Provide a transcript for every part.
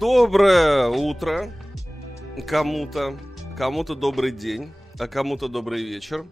Доброе утро кому-то, кому-то добрый день, а кому-то добрый вечер,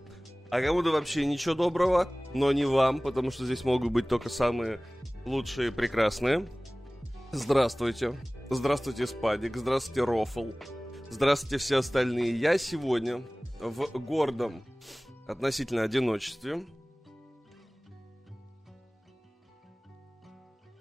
а кому-то вообще ничего доброго, но не вам, потому что здесь могут быть только самые лучшие и прекрасные. Здравствуйте. Здравствуйте, Спадик. Здравствуйте, Рофл. Здравствуйте, все остальные. Я сегодня в гордом относительно одиночестве.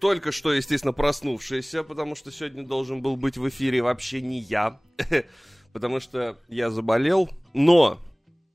Только что, естественно, проснувшийся, потому что сегодня должен был быть в эфире вообще не я. потому что я заболел. Но,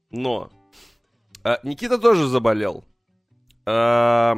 но, а, Никита тоже заболел. А,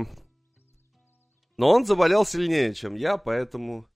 но он заболел сильнее, чем я, поэтому,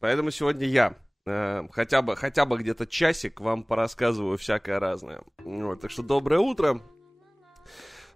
поэтому сегодня я э, хотя бы, хотя бы где-то часик вам порассказываю всякое разное. Вот, так что доброе утро.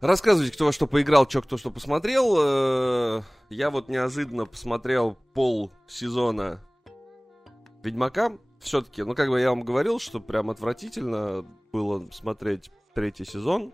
Рассказывайте, кто во что поиграл, что кто что посмотрел. Э, я вот неожиданно посмотрел пол сезона Ведьмака. Все-таки, ну как бы я вам говорил, что прям отвратительно было смотреть третий сезон,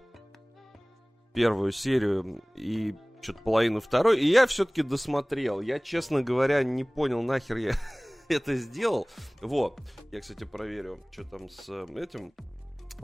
первую серию и что-то половину второй. И я все-таки досмотрел. Я, честно говоря, не понял, нахер я это сделал. Вот. Я, кстати, проверю, что там с э, этим.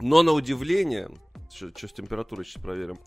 Но на удивление, что, с температурой сейчас проверим.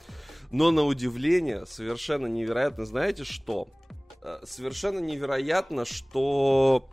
Но на удивление, совершенно невероятно, знаете что? Э, совершенно невероятно, что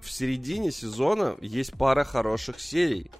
в середине сезона есть пара хороших серий.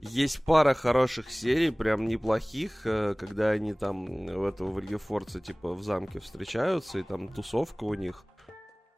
Есть пара хороших серий, прям неплохих, э, когда они там этого в Риге Форца, типа, в замке встречаются, и там тусовка у них.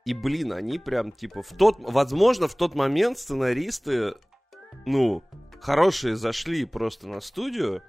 И, блин, они прям, типа, в тот... Возможно, в тот момент сценаристы, ну, хорошие зашли просто на студию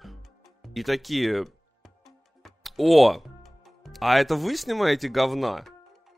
и такие... О, а это вы снимаете говна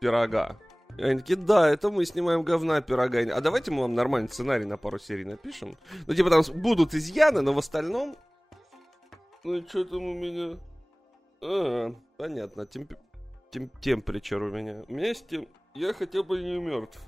пирога? И они такие, да, это мы снимаем говна пирога. А давайте мы вам нормальный сценарий на пару серий напишем. Ну, типа, там будут изъяны, но в остальном... Ну, что там у меня... А, понятно, темп... Тем... температура у меня. У меня есть... Тем... Я хотя бы не мертв.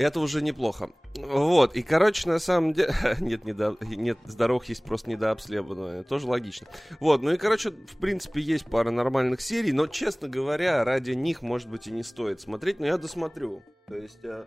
Это уже неплохо. Вот, и, короче, на самом деле... нет, не до... нет, здоровых есть просто недообследованные. Тоже логично. Вот, ну и, короче, в принципе, есть пара нормальных серий, но, честно говоря, ради них, может быть, и не стоит смотреть, но я досмотрю. То есть... А...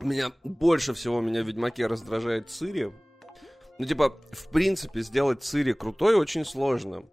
Меня больше всего меня в Ведьмаке раздражает Цири. Ну, типа, в принципе, сделать Цири крутой очень сложно.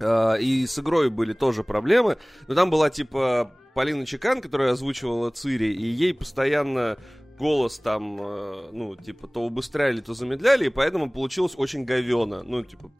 А, и с игрой были тоже проблемы. Но там была, типа, Полина Чекан, которая озвучивала Цири, и ей постоянно голос там, э, ну, типа, то убыстряли, то замедляли, и поэтому получилось очень говено. Ну, типа,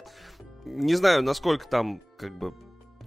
не знаю, насколько там, как бы,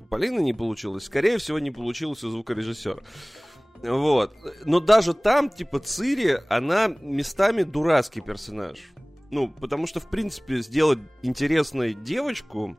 у Полины не получилось. Скорее всего, не получилось у звукорежиссера. Вот. Но даже там, типа, Цири, она местами дурацкий персонаж. Ну, потому что, в принципе, сделать интересной девочку,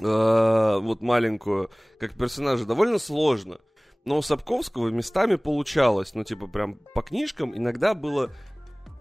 э, вот маленькую, как персонажа, довольно сложно. Но у Сапковского местами получалось, ну, типа, прям по книжкам иногда было,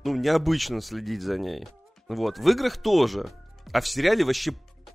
ну, необычно следить за ней. Вот, в играх тоже. А в сериале вообще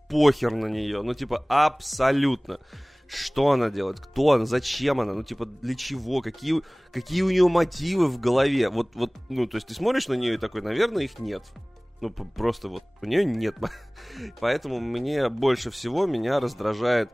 похер на нее, ну, типа, абсолютно. Что она делает, кто она, зачем она, ну, типа, для чего, какие, какие у нее мотивы в голове. Вот, вот, ну, то есть ты смотришь на нее и такой, наверное, их нет. Ну, просто вот у нее нет. Поэтому мне больше всего меня раздражает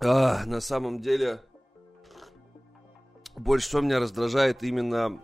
а, на самом деле больше всего меня раздражает именно,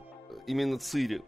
именно Цири.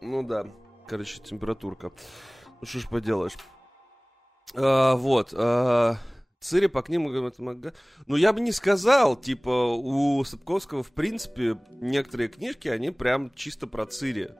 Ну да, короче, температурка. Ну что ж поделаешь. А, вот. А, Цири по книгам... Ну, я бы не сказал, типа, у Сапковского, в принципе, некоторые книжки, они прям чисто про Цири.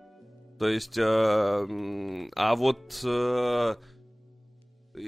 То есть, а, а вот а,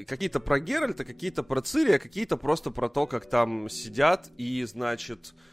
какие-то про Геральта, какие-то про Цири, а какие-то просто про то, как там сидят и, значит, Э,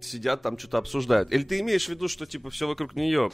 сидят там что-то обсуждают. Или ты имеешь в виду, что типа все вокруг нее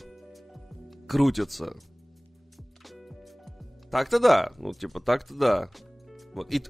крутится? Так-то да. Ну, типа, так-то да. Вот. И,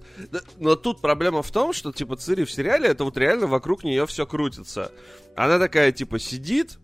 но тут проблема в том, что, типа, Цири в сериале, это вот реально вокруг нее все крутится. Она такая, типа, сидит,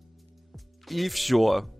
и все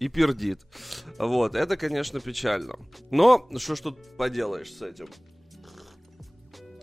и пердит. Вот, это, конечно, печально. Но что ж тут поделаешь с этим?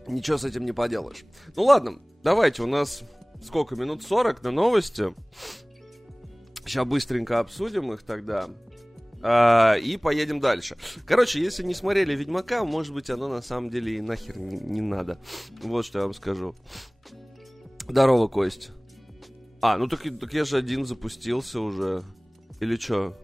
Ничего с этим не поделаешь. Ну ладно, давайте, у нас сколько, минут 40 на новости. Сейчас быстренько обсудим их тогда. А, и поедем дальше. Короче, если не смотрели Ведьмака, может быть, оно на самом деле и нахер не, не надо. Вот что я вам скажу. Здорово, Кость. А, ну так, так я же один запустился уже. Или что?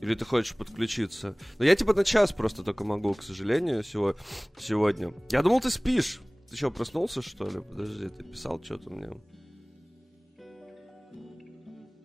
Или ты хочешь подключиться? Ну, я типа на час просто только могу, к сожалению, сего, сегодня. Я думал, ты спишь. Ты что, проснулся, что ли? Подожди, ты писал что-то мне.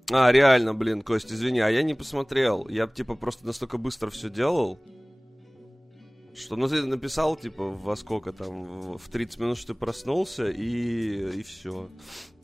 А, реально, блин, Кость, извини, а я не посмотрел. Я, типа, просто настолько быстро все делал, что, ну, ты написал, типа, во сколько там, в 30 минут, что ты проснулся, и, и все.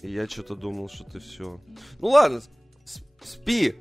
И я что-то думал, что ты все. Ну, ладно, спи,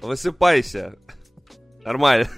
высыпайся. Нормально.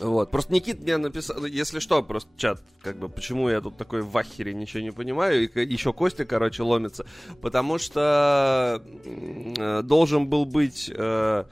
Вот, просто Никит мне написал, если что, просто чат, как бы, почему я тут такой в ахере ничего не понимаю, и еще Костя, короче, ломится, потому что э, должен был быть э,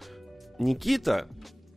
Никита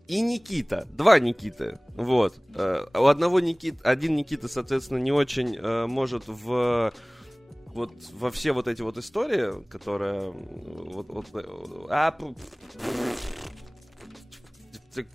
и Никита, два Никиты, вот, э, у одного Никит, один Никита, соответственно, не очень э, может в вот во все вот эти вот истории, которые вот, вот а,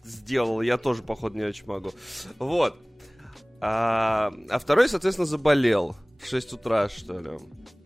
сделал, я тоже, походу, не очень могу. Вот. А, а второй, соответственно, заболел. В 6 утра, что ли.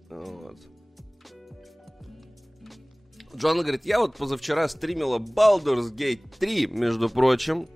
Вот. Джон говорит, я вот позавчера стримила Baldur's Gate 3, между прочим.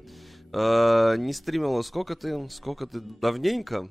Э, не стримила сколько ты? Сколько ты? Давненько.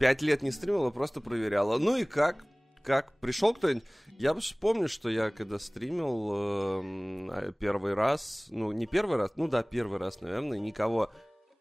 Пять лет не стримила, просто проверяла. Ну и как? как пришел кто-нибудь. Я помню, что я когда стримил э, первый раз, ну не первый раз, ну да, первый раз, наверное, никого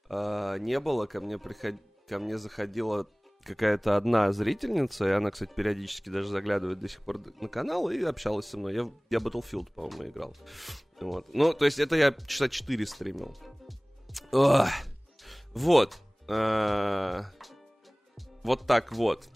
э, не было, ко мне приход... ко мне заходила какая-то одна зрительница, и она, кстати, периодически даже заглядывает до сих пор на канал и общалась со мной. Я, я Battlefield, по-моему, играл. Вот. Ну, то есть это я часа 4 стримил. Ох. Вот. А... Вот так вот.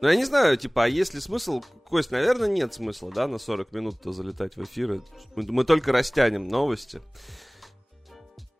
Ну, я не знаю, типа, а есть ли смысл? Кость, наверное, нет смысла, да, на 40 минут-то залетать в эфиры. Мы, мы только растянем новости.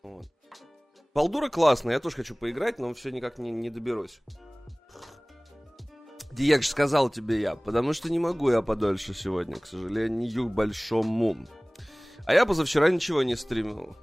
Вот. Балдура классная, я тоже хочу поиграть, но все никак не, не доберусь. Диег сказал тебе я, потому что не могу я подольше сегодня, к сожалению, большому. А я позавчера ничего не стримил.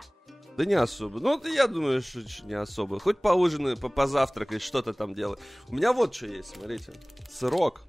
Да не особо. Ну, я думаю, что не особо. Хоть поужинай, по позавтракай, что-то там делай. У меня вот что есть, смотрите. Сырок.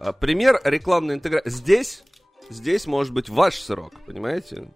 А, пример рекламной интеграции. Здесь, здесь может быть ваш сырок, понимаете?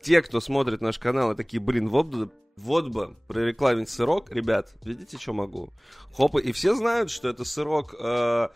Те, кто смотрит наш канал и такие, блин, вот бы, вот бы прорекламить сырок. Ребят, видите, что могу? Хопа, и все знают, что это сырок... Э,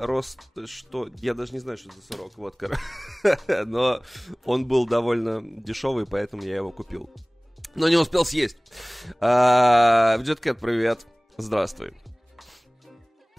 рост, что... Я даже не знаю, что это сырок, вот, Но он был довольно дешевый, поэтому я его купил. Но не успел съесть. А, Джеткет, привет. Здравствуй.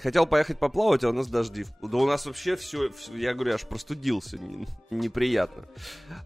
Хотел поехать поплавать, а у нас дожди. Да у нас вообще все, я говорю, аж простудился, неприятно.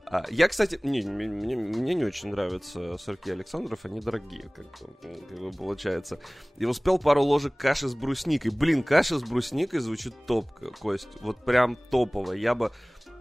А, я, кстати, не, мне, мне не очень нравятся сырки Александров, они дорогие, как как бы получается. И успел пару ложек каши с брусникой. Блин, каша с брусникой звучит топ, Кость, вот прям топово. Я бы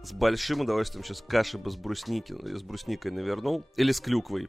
с большим удовольствием сейчас каши бы с, брусники, с брусникой навернул, или с клюквой.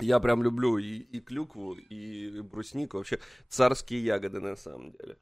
Я прям люблю и, и клюкву, и бруснику. Вообще царские ягоды на самом деле.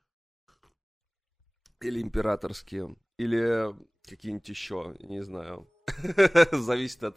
Или императорские. Или какие-нибудь еще, не знаю. Зависит от,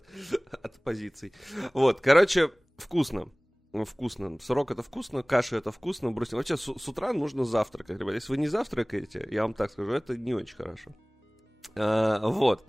от позиций. Вот, короче, вкусно. Вкусно. Сырок это вкусно, каша это вкусно, брусник. Вообще с, с утра нужно завтракать, ребят. Если вы не завтракаете, я вам так скажу, это не очень хорошо. А, вот.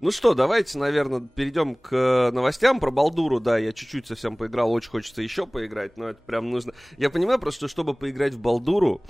Ну что, давайте, наверное, перейдем к новостям. Про Балдуру, да, я чуть-чуть совсем поиграл, очень хочется еще поиграть, но это прям нужно... Я понимаю просто, что чтобы поиграть в Балдуру,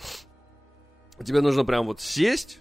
тебе нужно прям вот сесть,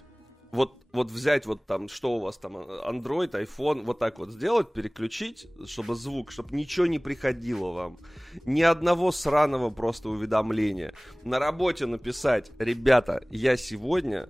вот, вот взять вот там, что у вас там, Android, iPhone, вот так вот сделать, переключить, чтобы звук, чтобы ничего не приходило вам. Ни одного сраного просто уведомления. На работе написать, ребята, я сегодня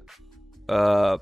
э,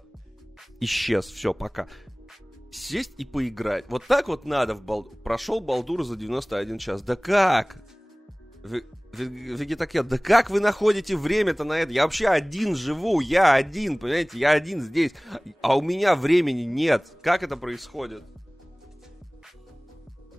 исчез, все, пока сесть и поиграть. Вот так вот надо в бал... Прошел Балдур за 91 час. Да как? Вегетакен, да как вы находите время-то на это? Я вообще один живу, я один, понимаете, я один здесь, а у меня времени нет. Как это происходит?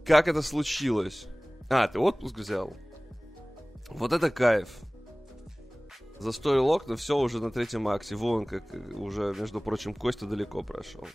Как это случилось? А, ты отпуск взял? Вот это кайф. Застоил окна, все уже на третьем акте. Вон как уже, между прочим, Костя далеко прошел.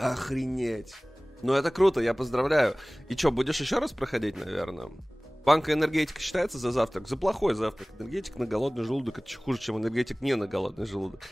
Охренеть. Ну, это круто, я поздравляю. И что, будешь еще раз проходить, наверное? Банка энергетика считается за завтрак? За плохой завтрак. Энергетик на голодный желудок это хуже, чем энергетик не на голодный желудок.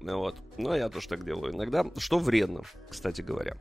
Вот. Ну, я тоже так делаю иногда. Что вредно, кстати говоря.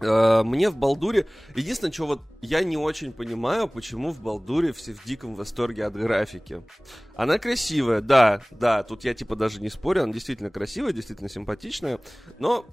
Э, мне в Балдуре... Единственное, что вот я не очень понимаю, почему в Балдуре все в диком восторге от графики. Она красивая, да, да, тут я типа даже не спорю, она действительно красивая, действительно симпатичная, но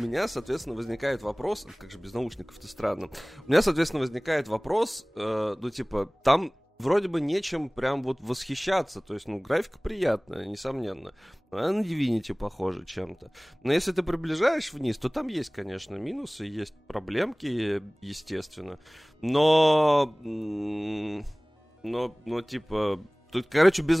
меня, соответственно, возникает вопрос, как же без наушников-то странно, у меня, соответственно, возникает вопрос, э, ну, типа, там вроде бы нечем прям вот восхищаться, то есть, ну, графика приятная, несомненно, она на Divinity похожа чем-то, но если ты приближаешь вниз, то там есть, конечно, минусы, есть проблемки, естественно, но, но, но, типа, тут, короче, без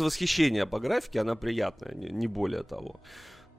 восхищения по графике она приятная, не, не более того.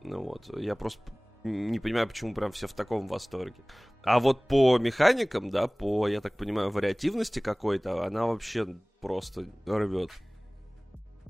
Ну вот, я просто не понимаю, почему прям все в таком восторге. А вот по механикам, да, по, я так понимаю, вариативности какой-то, она вообще просто рвет.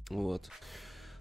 Вот.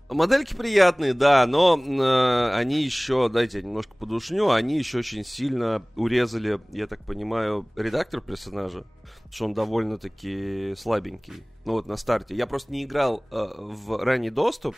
Модельки приятные, да, но э, они еще, дайте я немножко подушню, они еще очень сильно урезали, я так понимаю, редактор персонажа, что он довольно-таки слабенький. Ну вот на старте. Я просто не играл э, в ранний доступ,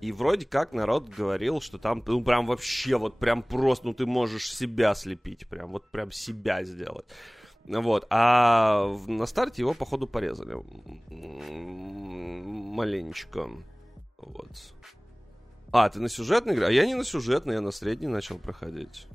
и вроде как народ говорил, что там, ну, прям вообще, вот прям просто, ну, ты можешь себя слепить, прям, вот прям себя сделать. Вот, а на старте его, походу, порезали. Маленечко. Вот. А, ты на сюжетной игре? А я не на сюжетной, я на средней начал проходить.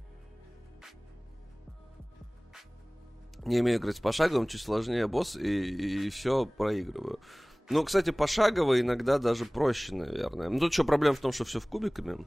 Не имею играть пошаговым, чуть сложнее босс, и, и все проигрываю. Ну, кстати, пошагово иногда даже проще, наверное. Ну, тут что, проблема в том, что все в кубиками.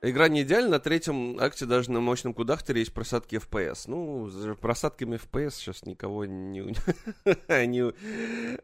Игра не идеальна, на третьем акте даже на мощном кудахтере есть просадки FPS. Ну, с просадками FPS сейчас никого не, не,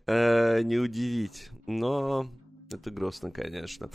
э, не удивить. Но это грустно, конечно.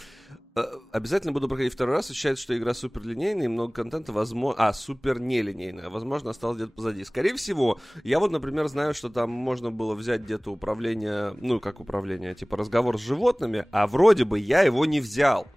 Э, обязательно буду проходить второй раз. Считается, что игра супер линейная и много контента, возможно... А, супер нелинейная. Возможно, осталось где-то позади. Скорее всего, я вот, например, знаю, что там можно было взять где-то управление... Ну, как управление? Типа разговор с животными, а вроде бы я его не взял.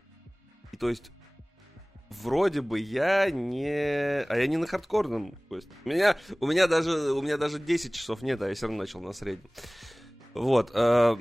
И то есть вроде бы я не... А я не на хардкорном. То есть у меня, у меня, даже, у меня даже 10 часов нет, а я все равно начал на среднем. Вот, э,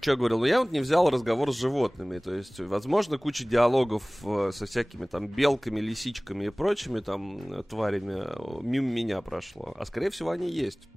что я говорил, ну я вот не взял разговор с животными, то есть, возможно, куча диалогов э, со всякими там белками, лисичками и прочими там тварями мимо меня прошло, а скорее всего они есть.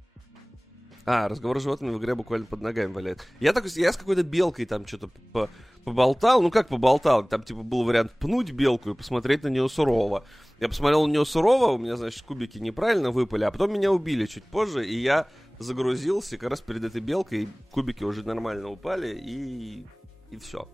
А, разговор с животными в игре буквально под ногами валяет. Я так, я с какой-то белкой там что-то по поболтал, ну как поболтал, там типа был вариант пнуть белку и посмотреть на нее сурово. Я посмотрел на нее сурово, у меня, значит, кубики неправильно выпали, а потом меня убили чуть позже, и я загрузился, как раз перед этой белкой кубики уже нормально упали, и, и все.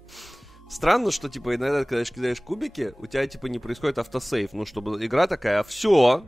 Странно, что, типа, иногда, когда кидаешь кубики, у тебя, типа, не происходит автосейв. Ну, чтобы игра такая, все,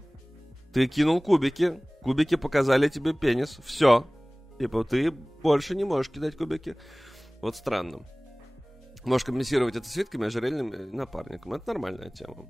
ты кинул кубики, кубики показали тебе пенис, все. Типа, ты больше не можешь кидать кубики. Вот странно. Можешь компенсировать это свитками, ожерельным э, напарником. Это нормальная тема.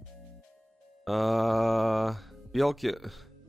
А, белки...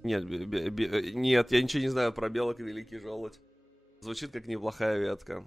Нет, бе- бе- э, нет, я ничего не знаю про белок и великий желудь. Звучит как неплохая ветка.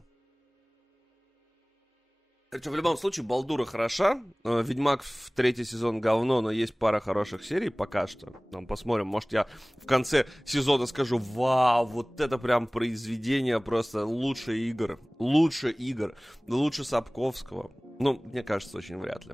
Короче, в любом случае, Балдура хороша. Э, Ведьмак в третий сезон говно, но есть пара хороших серий пока что. Там посмотрим. Может, я в конце сезона скажу, вау, вот это прям произведение просто лучше игр. Лучше игр. Лучше Сапковского. Ну, мне кажется, очень вряд ли.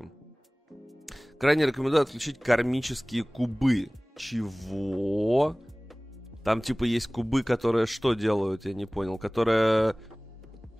Крайне рекомендую отключить кармические кубы. Чего? Там типа есть кубы, которые что делают, я не понял. Которые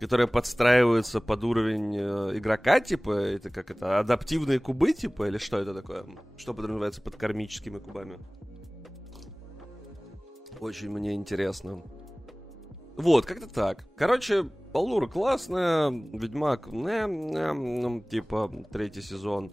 которые подстраиваются под уровень э, игрока, типа, это как это, адаптивные кубы, типа, или что это такое? Что подразумевается под кармическими кубами? Очень мне интересно. Вот, как-то так. Короче, Балдура классная, Ведьмак, не, не, типа, третий сезон.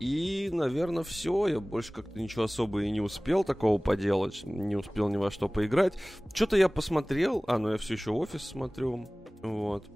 И, наверное, все. Я больше как-то ничего особо и не успел такого поделать. Не успел ни во что поиграть. Что-то я посмотрел. А, ну я все еще офис смотрю. Вот.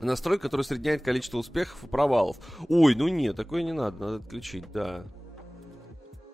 Настройка, который усредняет количество успехов и провалов. Ой, ну нет, такое не надо, надо отключить, да.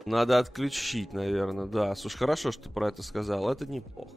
Надо отключить, наверное, да. Слушай, хорошо, что ты про это сказал, это неплохо.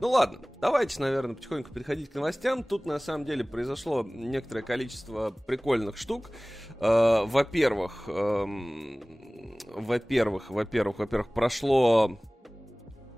Ну ладно, давайте, наверное, потихоньку переходить к новостям. Тут на самом деле произошло некоторое количество прикольных штук. Э, во-первых, э, во-первых, во-первых, во-первых, прошло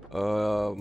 э,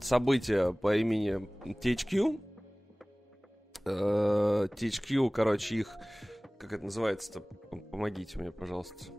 событие по имени THQ. Э, THQ, короче, их как это называется-то? Помогите мне, пожалуйста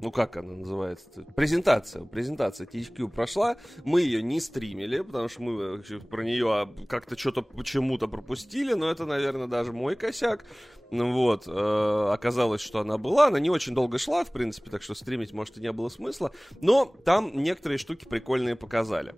ну как она называется? Презентация. Презентация THQ прошла. Мы ее не стримили, потому что мы про нее а, как-то что-то почему-то пропустили, но это, наверное, даже мой косяк. Ну вот, э, оказалось, что она была. Она не очень долго шла, в принципе, так что стримить, может, и не было смысла. Но там некоторые штуки прикольные показали.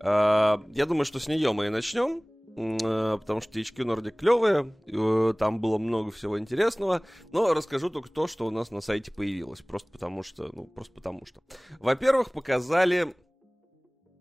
Э, я думаю, что с нее мы и начнем. Э, потому что THQ Nordic клевые, э, там было много всего интересного, но расскажу только то, что у нас на сайте появилось, просто потому что, ну, просто потому что. Во-первых, показали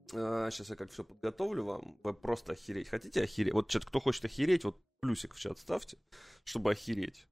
Сейчас э, я как все подготовлю вам. Вы просто охереть. Хотите охереть? Вот чат, кто хочет охереть, вот плюсик в чат ставьте, чтобы охереть.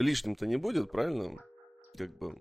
Лишним-то не будет, правильно? Как бы.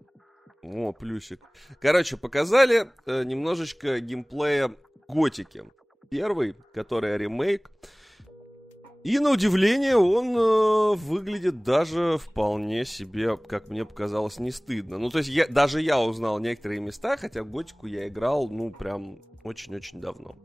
О, плюсик. Короче, показали э, немножечко геймплея Готики первый, который ремейк. И на удивление он э, выглядит даже вполне себе, как мне показалось, не стыдно. Ну, то есть я, даже я узнал некоторые места, хотя Готику я играл, ну, прям очень-очень давно.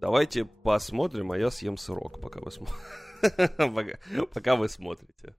Давайте посмотрим, а я съем сырок, пока вы, см... пока вы смотрите.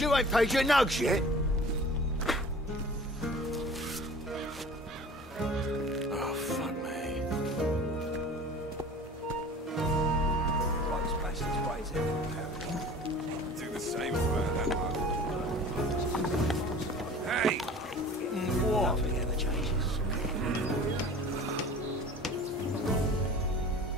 You ain't paid your nugs yet.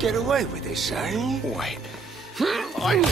Get away with this, eh? Wait. I...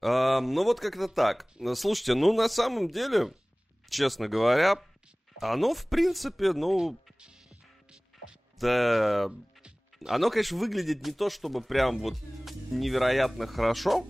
А, ну вот как-то так. Слушайте, ну на самом деле, честно говоря, оно в принципе, ну, да, оно, конечно, выглядит не то, чтобы прям вот невероятно хорошо,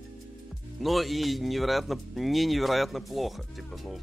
но и невероятно, не невероятно плохо. Типа, ну,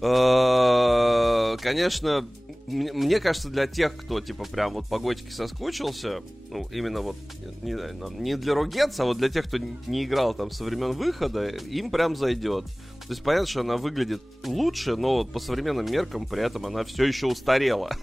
э, конечно, мне кажется, для тех, кто, типа, прям вот по готике соскучился, ну, именно вот, не, не для Ругетс, а вот для тех, кто не играл там со времен выхода, им прям зайдет. То есть понятно, что она выглядит лучше, но по современным меркам при этом она все еще устарела.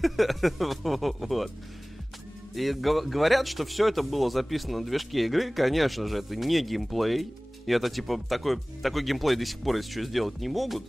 Вот. И говорят, что все это было записано на движке игры. Конечно же, это не геймплей. И это типа такой, такой геймплей до сих пор, что, сделать не могут.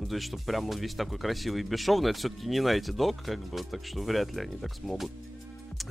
Ну, то есть, чтобы прям он весь такой красивый и бесшовный, это все-таки не Найти Dog, как бы, так что вряд ли они так смогут.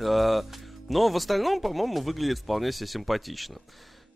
А, Но в остальном, по-моему, выглядит вполне себе симпатично.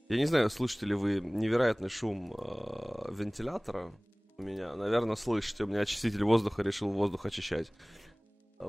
Я не знаю, слышите ли вы невероятный шум э, вентилятора у меня. Наверное, слышите. У меня очиститель воздуха решил воздух очищать.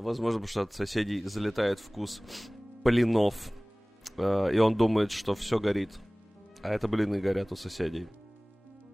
Возможно, потому что от соседей залетает вкус блинов. Э, и он думает, что все горит. А это блины горят у соседей.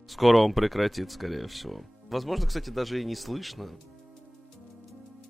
Скоро он прекратит, скорее всего. Возможно, кстати, даже и не слышно.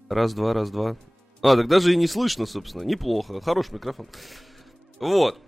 Раз-два, раз-два. А, так даже и не слышно, собственно. Неплохо. Хороший микрофон. Вот.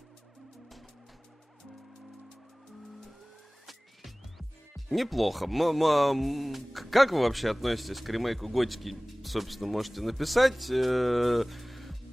Неплохо. М -м как вы вообще относитесь к ремейку Готики? Собственно, можете написать. Э -э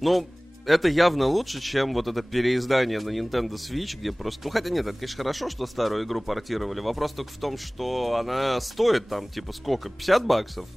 ну, это явно лучше, чем вот это переиздание на Nintendo Switch, где просто... Ну, хотя нет, это, конечно, хорошо, что старую игру портировали. Вопрос только в том, что она стоит там, типа, сколько? 50 баксов?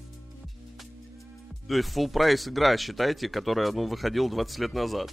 То есть full прайс игра, считайте, которая, ну, выходила 20 лет назад.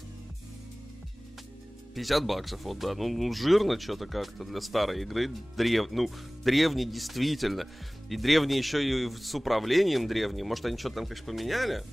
50 баксов, вот, да. Ну, ну жирно что-то как-то для старой игры. Древ... Ну, древний действительно. И древний еще и с управлением древний. Может, они что-то там, конечно, поменяли.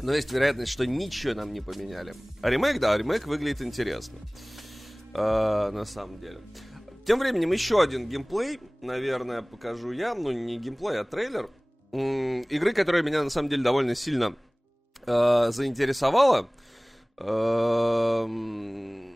Но есть вероятность, что ничего нам не поменяли. А ремейк, да, ремейк выглядит интересно. Э, на самом деле. Тем временем еще один геймплей, наверное, покажу я. Ну, не геймплей, а трейлер. М- игры, которая меня, на самом деле, довольно сильно э, заинтересовала. Эм,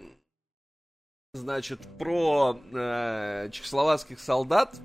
значит, про э, чехословацких солдат.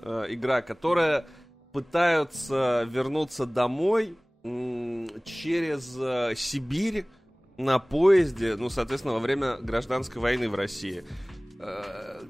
Э, игра, которая пытаются вернуться домой через э, Сибирь на поезде, ну, соответственно, во время гражданской войны в России. Э,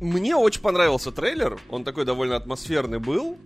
мне очень понравился трейлер, он такой довольно атмосферный был.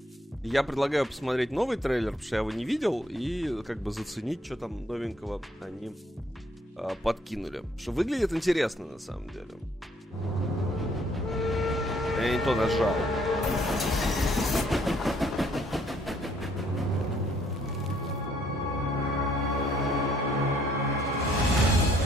Я предлагаю посмотреть новый трейлер, потому что я его не видел, и как бы заценить, что там новенького они э, подкинули. Что выглядит интересно на самом деле. Я не то нажал.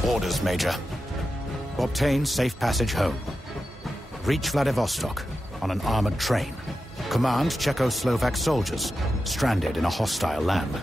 Orders, Major. Obtain safe passage home. Reach Vladivostok on an armored train. Command Czechoslovak soldiers stranded in a hostile land.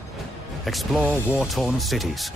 Explore war-torn cities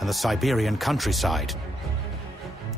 and the Siberian countryside.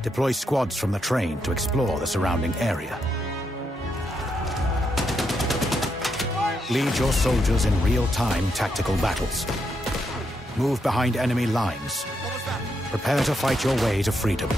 Deploy squads from the train to explore the surrounding area. Lead your soldiers in real-time tactical battles. Move behind enemy lines. Prepare to fight your way to freedom.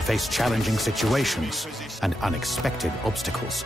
Face challenging situations and unexpected obstacles.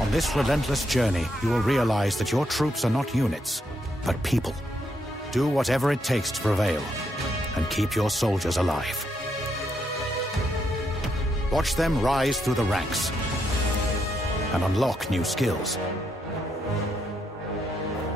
On this relentless journey, you will realize that your troops are not units, but people. Do whatever it takes to prevail and keep your soldiers alive. Watch them rise through the ranks and unlock new skills.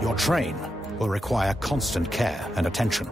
Your train will require constant care and attention.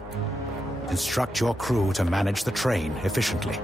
Instruct your crew to manage the train efficiently.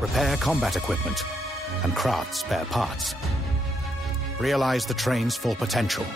Repair combat equipment and craft spare parts. Realize the train's full potential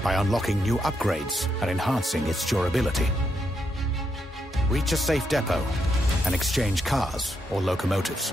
by unlocking new upgrades and enhancing its durability. Reach a safe depot and exchange cars or locomotives.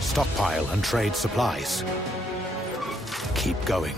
Stockpile and trade supplies. Keep going,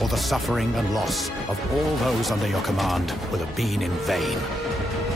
or the suffering and loss of all those under your command will have been in vain.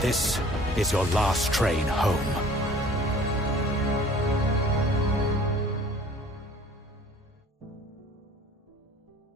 This is your last train home.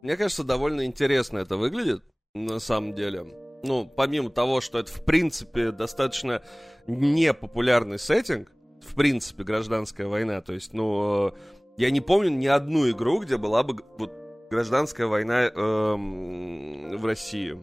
Мне кажется, довольно интересно это выглядит, на самом деле. Ну, помимо того, что это, в принципе, достаточно непопулярный сеттинг, в принципе, гражданская война. То есть, ну, я не помню ни одну игру, где была бы вот гражданская война эм, в России.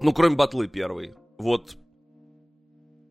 Ну, кроме Батлы первой. Вот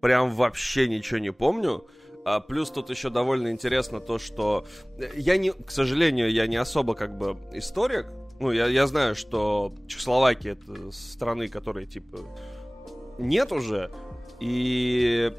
прям вообще ничего не помню. А плюс тут еще довольно интересно то, что я не, к сожалению, я не особо как бы историк. Ну, я, я знаю, что Чехословакия это страны, которые типа нет уже. И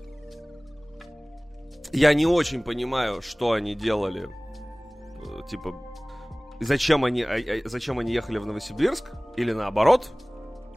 я не очень понимаю, что они делали. Э, типа, зачем они, а, а, зачем они ехали в Новосибирск? Или наоборот,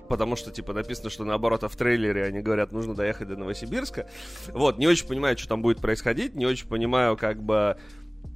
потому что, типа, написано, что наоборот, а в трейлере они говорят, нужно доехать до Новосибирска. Вот, не очень понимаю, что там будет происходить, не очень понимаю, как бы,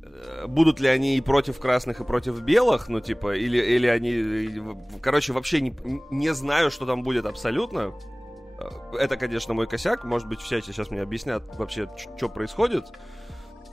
э, будут ли они и против красных, и против белых, ну, типа, или, или они, короче, вообще не, не знаю, что там будет абсолютно. Э, это, конечно, мой косяк. Может быть, все сейчас мне объяснят вообще, что происходит.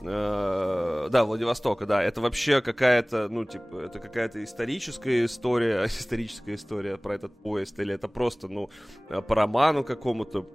Э, да, Владивостока, да. Это вообще какая-то, ну, типа, это какая-то историческая история, историческая история про этот поезд, или это просто, ну, по роману какому-то.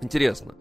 Интересно.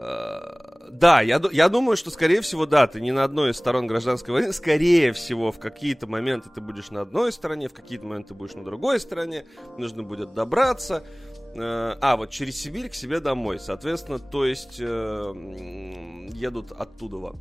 Э, да, я, я думаю, что, скорее всего, да, ты не на одной из сторон гражданской войны. Скорее всего, в какие-то моменты ты будешь на одной стороне, в какие-то моменты ты будешь на другой стороне. Нужно будет добраться. Э, а, вот через Сибирь к себе домой. Соответственно, то есть э, едут оттуда.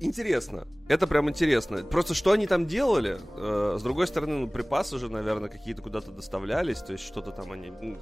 Интересно. Это прям интересно. Просто что они там делали? С другой стороны, ну, припасы же, наверное, какие-то куда-то доставлялись. То есть что-то там они ну,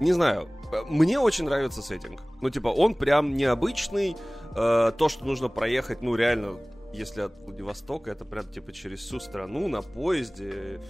не знаю, мне очень нравится сеттинг. Ну, типа, он прям необычный. Э, то, что нужно проехать, ну, реально, если от Владивостока, это прям, типа, через всю страну на поезде.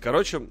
Короче,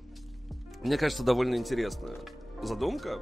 мне кажется, довольно интересная задумка.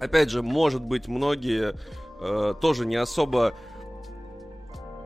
Опять же, может быть, многие э, тоже не особо,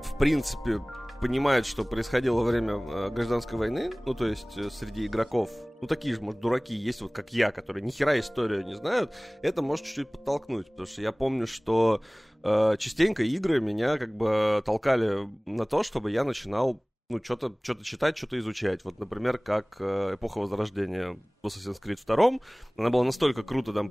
в принципе, понимают, что происходило во время э, гражданской войны, ну, то есть э, среди игроков. Ну, такие же, может, дураки есть, вот как я, которые ни хера историю не знают, это может чуть-чуть подтолкнуть, потому что я помню, что э, частенько игры меня как бы толкали на то, чтобы я начинал ну, что-то что читать, что-то изучать. Вот, например, как э, эпоха Возрождения в Assassin's Creed 2. Она была настолько круто там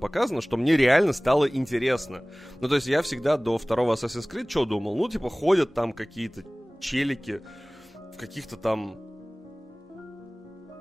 показана, что мне реально стало интересно. Ну, то есть я всегда до второго Assassin's Creed что думал? Ну, типа, ходят там какие-то челики в каких-то там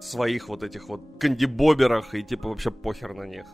своих вот этих вот кандибоберах и типа вообще похер на них.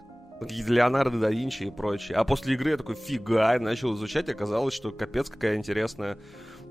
Леонардо да Винчи и прочее. А после игры я такой, фига, начал изучать, оказалось, что капец какая интересная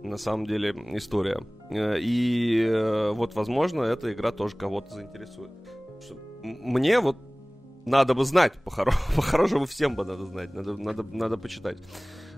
на самом деле история. Э, и э, вот, возможно, эта игра тоже кого-то заинтересует. Мне вот надо бы знать, по-хорошему всем бы надо знать, надо, надо, надо почитать,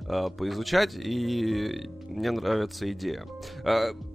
э, поизучать, и мне нравится идея.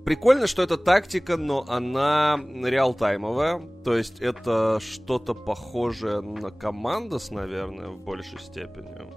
Прикольно, что это тактика, но она реалтаймовая, то есть это что-то похожее на командос, наверное, в большей степени.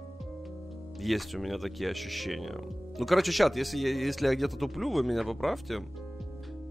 Есть у меня такие ощущения. Ну, короче, чат, если, если я где-то туплю, вы меня поправьте.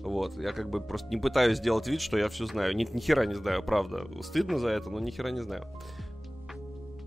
Вот, я как бы просто не пытаюсь сделать вид, что я все знаю. Ни, ни хера не знаю, правда. Стыдно за это, но ни хера не знаю.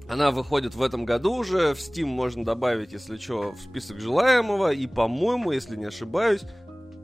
Она выходит в этом году уже. В Steam можно добавить, если что, в список желаемого. И, по-моему, если не ошибаюсь,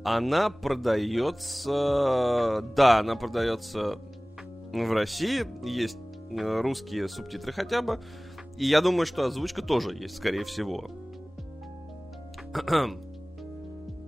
она продается... Да, она продается в России. Есть э, русские субтитры хотя бы. И я думаю, что озвучка тоже есть, скорее всего.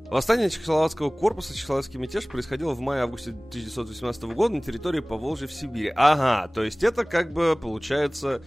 Восстание Чехословацкого корпуса, Чехословацкий мятеж происходило в мае-августе 1918 года на территории Поволжья в Сибири. Ага, то есть это как бы получается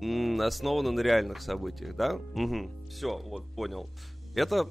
основано на реальных событиях, да? Угу. Все, вот, понял. Это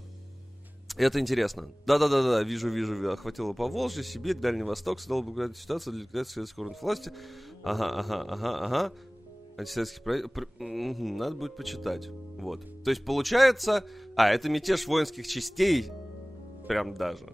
это интересно. Да-да-да-да, вижу, вижу, охватило Поволжье, Сибирь, Дальний Восток, создала бы ситуацию для ликвидации советского власти. Ага, ага, ага, ага. Антисоветских надо будет почитать. Вот. То есть получается... А, это мятеж воинских частей Прям даже.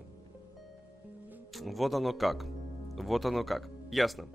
Вот оно как. Вот оно как. Ясно.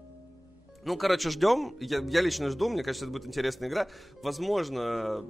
Ну, короче, ждем. Я, я лично жду. Мне кажется, это будет интересная игра. Возможно,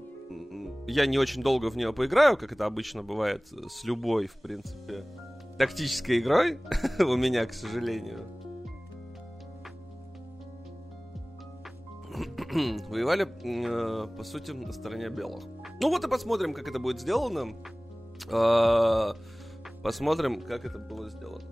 я не очень долго в нее поиграю, как это обычно бывает с любой, в принципе, тактической игрой. У меня, к сожалению. Воевали, э, по сути, на стороне белых. Ну вот и посмотрим, как это будет сделано. А, Посмотрим, как это было сделано.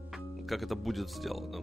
Как это будет сделано.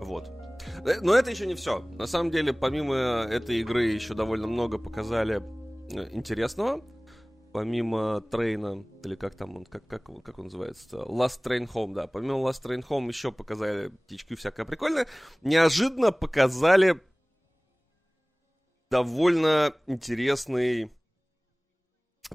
Вот. Э, но это еще не все. На самом деле, помимо этой игры, еще довольно много показали э, интересного. Помимо Трейна, или как там он, как, как, как он называется? Last Train Home, да. Помимо Last Train Home еще показали птички всякое прикольное. Неожиданно показали довольно интересный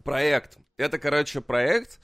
проект. Это, короче, проект,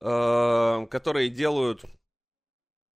э, который делают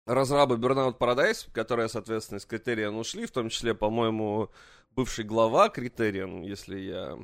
разрабы Burnout Paradise, которые, соответственно, из Criterion ушли, в том числе, по-моему, бывший глава Criterion, если я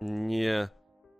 не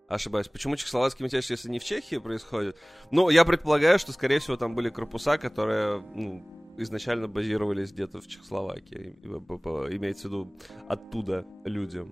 ошибаюсь. Почему чехословацкий мятеж, если не в Чехии происходит? Ну, я предполагаю, что, скорее всего, там были корпуса, которые ну, изначально базировались где-то в Чехословакии. Имеется в виду оттуда люди.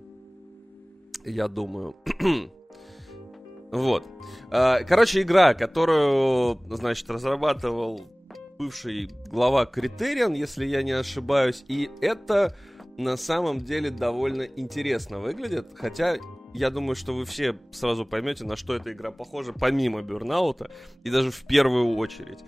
Я думаю. Вот. А, короче, игра, которую, значит, разрабатывал бывший глава Критериан, если я не ошибаюсь. И это на самом деле довольно интересно выглядит. Хотя я думаю, что вы все сразу поймете, на что эта игра похожа, помимо Бернаута, и даже в первую очередь.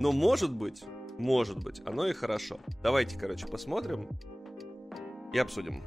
Но может быть, может быть, оно и хорошо. Давайте, короче, посмотрим и обсудим.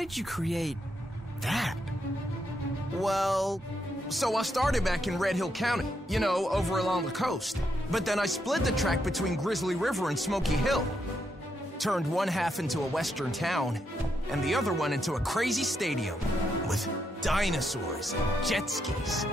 Did you create that? Well, so I started back in Red Hill County, you know, over along the coast. But then I split the track between Grizzly River and Smoky Hill. Turned one half into a western town, and the other one into a crazy stadium with dinosaurs and jet skis.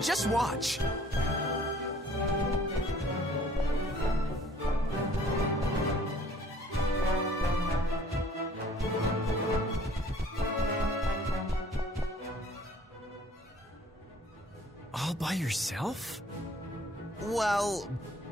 Just watch. By yourself? Well,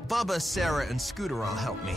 Bubba, Sarah, and Scooter all helped me.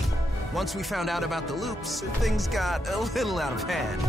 Once we found out about the loops, things got a little out of hand.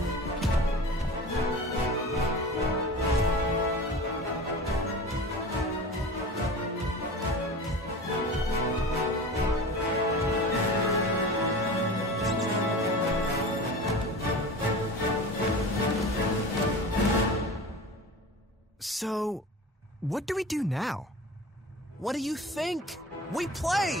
What do you think? We play!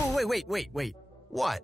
Oh, wait, wait, wait, wait. What?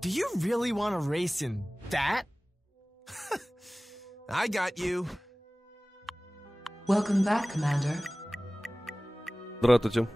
Do you really want to race in that? I got you. Welcome back, Commander. Здравствуйте.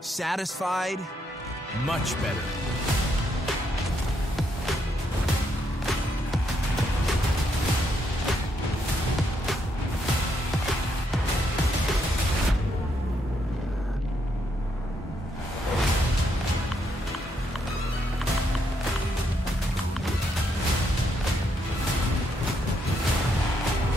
Satisfied? Much better.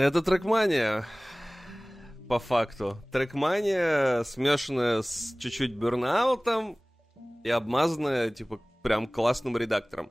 Это трекмания, по факту. Трекмания, смешанная с чуть-чуть бернаутом и обмазанная, типа, прям классным редактором.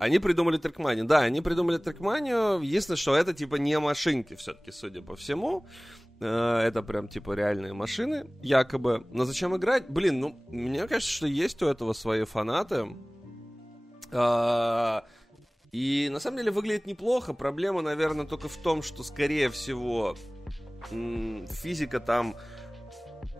Они придумали трекманию. Да, они придумали трекманию. Единственное, что это, типа, не машинки все-таки, судя по всему. Э, Это прям, типа, реальные машины, якобы. Но зачем играть? Блин, ну, мне кажется, что есть у этого свои фанаты. А, И на самом деле выглядит неплохо. Проблема, наверное, только в том, что, скорее всего, физика там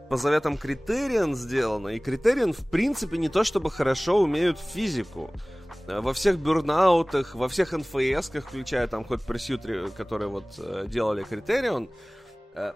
по заветам Критериан сделана. И Критериан, в принципе, не то чтобы хорошо умеют физику. Э, Во всех бюрнаутах, во всех НФСках, включая там хоть Pursuit, которые вот э, делали Критерион, э,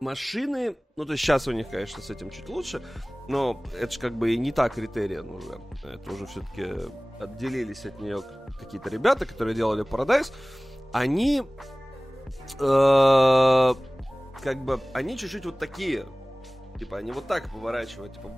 машины, ну то есть сейчас у них, конечно, с этим чуть лучше, но это же как бы и не так Критерион уже. Это уже все-таки отделились от нее какие-то ребята, которые делали Paradise. Они э, как бы, они чуть-чуть вот такие. Типа, они вот так поворачивают, типа...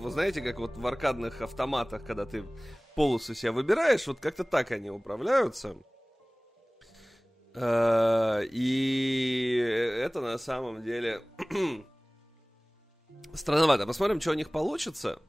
Вы знаете, как вот в аркадных автоматах, когда ты полосу себя выбираешь, вот как-то так они управляются. Э, И это на самом деле странновато. Посмотрим, что у них получится.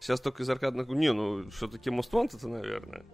Сейчас только из аркадных... Не, ну, все-таки Most Wanted, наверное.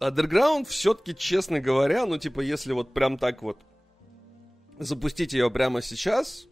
Underground все-таки, честно говоря, ну, типа, если вот прям так вот запустить ее прямо сейчас,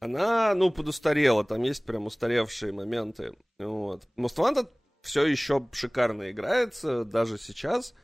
она, ну, подустарела. Там есть прям устаревшие моменты. Вот. Most Wanted все еще шикарно играется, даже сейчас.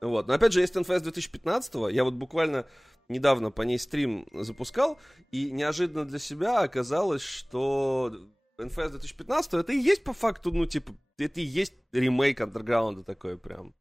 Вот. Но опять же, есть NFS 2015 я вот буквально недавно по ней стрим запускал, и неожиданно для себя оказалось, что NFS 2015, это и есть по факту, ну, типа, это и есть ремейк андерграунда такой прям.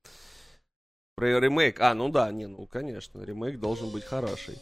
Про ремейк. А, ну да, не, ну, конечно, ремейк должен быть хороший.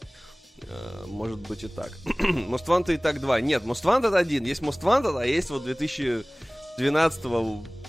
Э, может быть и так. Most Wanted и так 2. Нет, Most Wanted 1. Есть Most Wanted, а есть вот 2012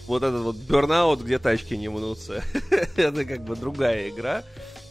вот этот вот Burnout, где тачки не мнутся. Это как бы другая игра,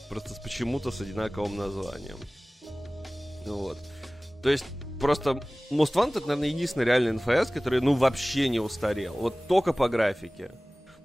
просто почему-то с одинаковым названием. Вот. То есть, просто Most Wanted, наверное, единственный реальный НФС, который, ну, вообще не устарел. Вот только по графике.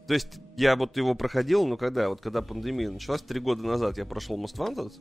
То есть, я вот его проходил, ну, когда? Вот когда пандемия началась, три года назад я прошел Most Wanted.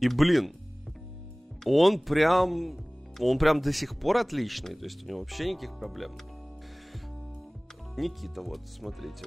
И, блин, он прям... Он прям до сих пор отличный. То есть, у него вообще никаких проблем. Никита, вот, смотрите.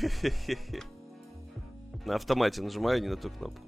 На автомате нажимаю не на ту кнопку.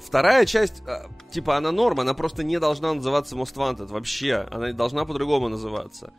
Вторая часть, а, типа, она норм, она просто не должна называться Most Wanted вообще. Она должна по-другому называться.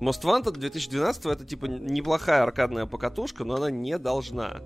Most Wanted 2012 это, типа, неплохая аркадная покатушка, но она не должна.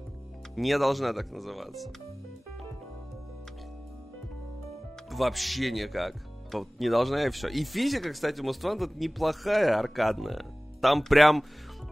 Не должна так называться. Вообще никак. Не должна и все. И физика, кстати, Most Wanted неплохая аркадная. Там прям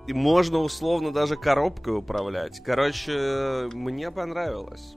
можно условно даже коробкой управлять. Короче, мне понравилось.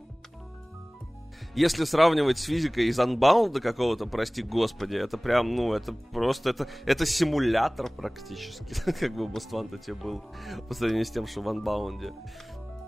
Если сравнивать с физикой из Unbound какого-то, прости господи, это прям, ну, это просто, это, это симулятор практически, как бы Most тебе был, по сравнению с тем, что в Unbound.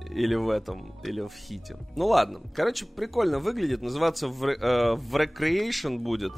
Или в этом, или в хите. Ну ладно. Короче, прикольно выглядит. Называться в, э, в Recreation будет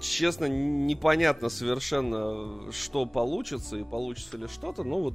честно, непонятно совершенно, что получится и получится ли что-то. Ну вот,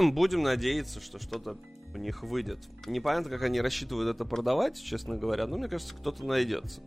будем надеяться, что что-то у них выйдет. Непонятно, как они рассчитывают это продавать, честно говоря, но мне кажется, кто-то найдется.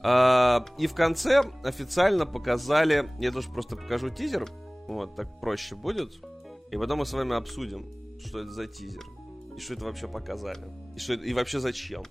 А, и в конце официально показали, я тоже просто покажу тизер, вот, так проще будет, и потом мы с вами обсудим, что это за тизер, и что это вообще показали, и, что это, и вообще зачем.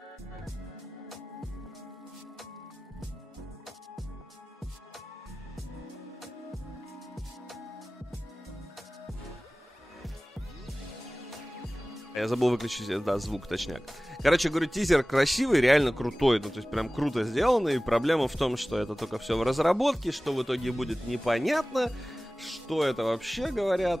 Я забыл выключить, да, звук, точняк. Короче, говорю, тизер красивый, реально крутой. Ну, то есть прям круто сделано. И проблема в том, что это только все в разработке, что в итоге будет непонятно, что это вообще говорят.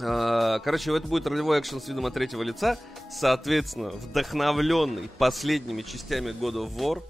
А, короче, это будет ролевой экшен с видом от третьего лица, соответственно, вдохновленный последними частями God of War.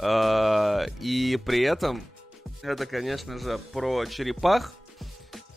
А, и при этом это, конечно же, про черепах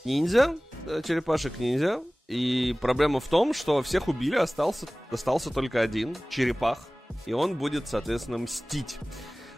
ниндзя, э, черепашек ниндзя, и проблема в том, что всех убили, остался, остался только один, черепах. И он будет, соответственно, мстить.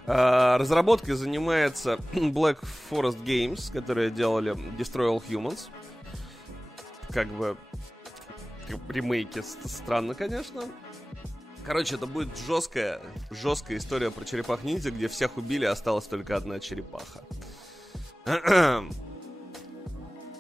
А, разработкой занимается Black Forest Games, которые делали Destroy All Humans. Как бы ремейки странно, конечно. Короче, это будет жесткая, жесткая история про черепах ниндзя, где всех убили, осталась только одна черепаха.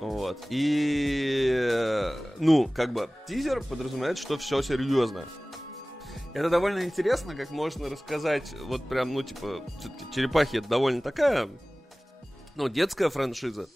Вот. И, ну, как бы, тизер подразумевает, что все серьезно. Это довольно интересно, как можно рассказать, вот прям, ну, типа, Черепахи это довольно такая, ну, детская франшиза.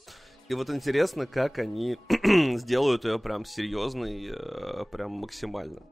И вот интересно, как они сделают ее прям серьезной, э, прям максимально.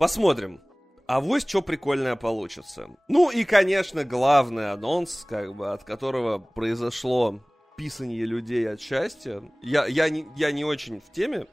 Посмотрим. А вот что прикольное получится. Ну и, конечно, главный анонс, как бы, от которого произошло писанье людей от счастья. Я, я, не, я не очень в теме,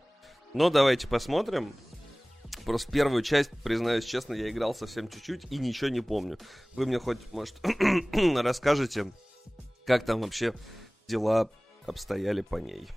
но давайте посмотрим. Просто первую часть, признаюсь честно, я играл совсем чуть-чуть и ничего не помню. Вы мне хоть, может, расскажете, как там вообще дела обстояли по ней.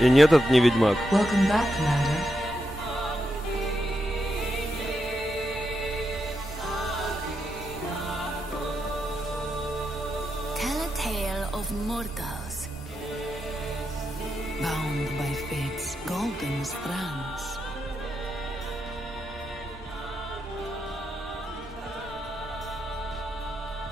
И нет, это не Ведьмак. Welcome back, Commander. Bound by fate's golden strands.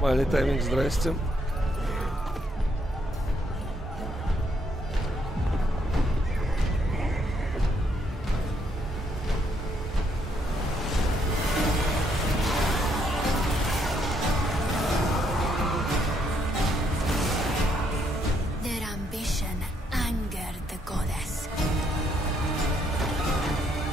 Малый тайминг, здрасте.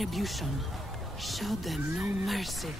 Retribution showed them no mercy.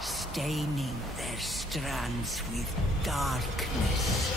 staining their strands with darkness.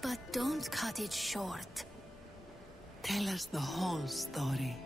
But don't cut it short. Tell us the whole story.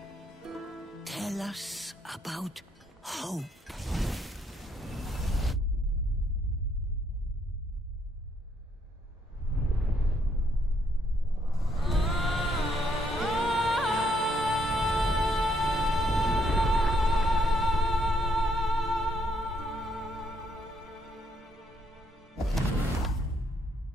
Tell us about hope.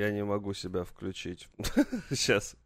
Я не могу себя включить. Сейчас.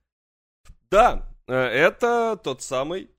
Да, э, это тот самый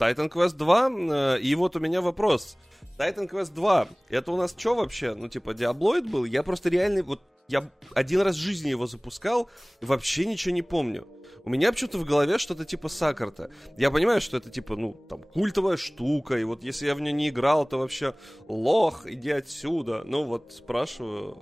Titan Quest 2. э, И вот у меня вопрос. Titan Quest 2, это у нас что вообще? Ну, типа, Диаблоид был? Я просто реально, вот, я один раз в жизни его запускал, вообще ничего не помню. У меня почему-то в голове что-то типа Сакарта. Я понимаю, что это типа, ну, там, культовая штука, и вот если я в нее не играл, то вообще лох, иди отсюда. Ну, вот спрашиваю,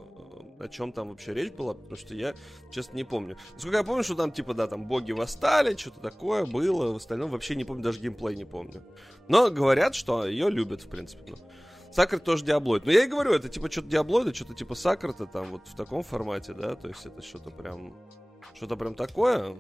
о чем там вообще речь была, потому что я, честно, не помню. Насколько я помню, что там, типа, да, там боги восстали, что-то такое было, в остальном вообще не помню, даже геймплей не помню. Но говорят, что ее любят, в принципе. Ну. Сакр тоже диаблоид. Но я и говорю, это типа что-то диаблоида, что-то типа Сакрта там вот в таком формате, да, то есть это что-то прям, что-то прям такое.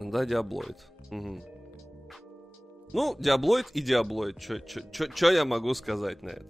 Да, диаблоид. Мгм. Ну, диаблоид и диаблоид. Что я могу сказать на это?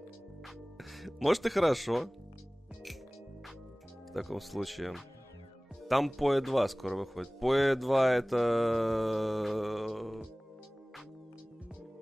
Может и хорошо. В таком случае. Там PoE 2 скоро выходит. PoE 2 это...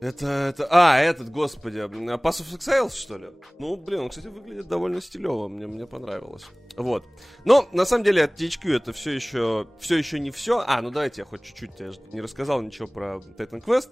Это, это... А, этот, господи. Pass of Exiles, что ли? Ну, блин, он, кстати, выглядит довольно стилево. Мне, мне понравилось. Вот. Но, на самом деле, от THQ это все еще, все еще не все. А, ну давайте я хоть чуть-чуть, я же не рассказал ничего про Titan Quest.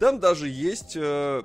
Там даже есть э,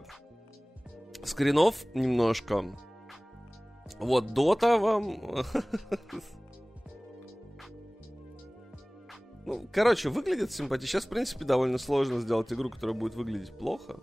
скринов немножко. Вот, Дота вам... Ну, короче, выглядит симпатично. Сейчас, в принципе, довольно сложно сделать игру, которая будет выглядеть плохо.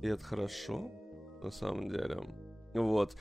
И это хорошо, на самом деле. Вот.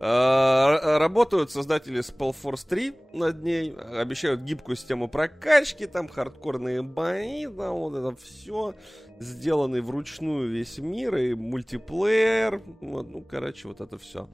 А, Работают создатели Spellforce 3 над ней. Обещают гибкую систему прокачки, там хардкорные бои, там вот это все. Сделанный вручную весь мир и мультиплеер. Вот, ну, короче, вот это все.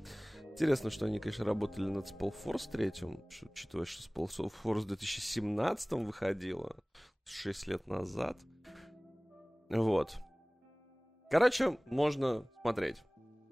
Интересно, что они, конечно, работали над Spellforce 3, что, учитывая, что Spellforce в 2017 выходила, 6 лет назад. Вот. Короче, можно смотреть.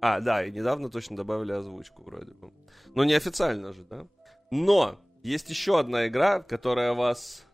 А, да, и недавно точно добавили озвучку вроде бы. Но неофициально же, да? Но есть еще одна игра, которая вас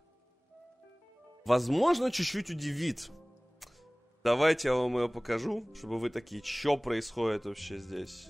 возможно, чуть-чуть удивит. Давайте я вам ее покажу, чтобы вы такие, что происходит вообще здесь.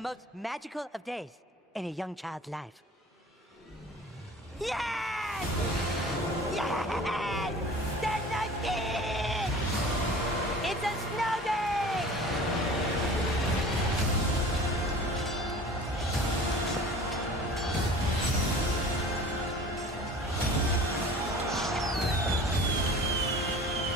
Most magical of days in a young child's life. Yes!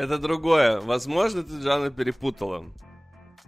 Это другое. Возможно, ты Джана перепутала.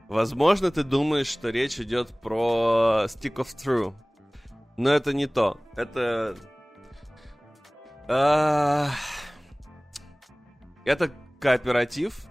Возможно, ты думаешь, что речь идет про Stick of True. Но это не то. Это... а, Это кооператив.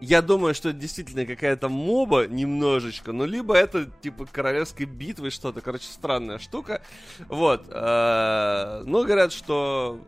Я думаю, что это действительно какая-то моба немножечко, ну, либо это типа королевской битвы что-то, короче, странная штука. Вот. Но говорят, что,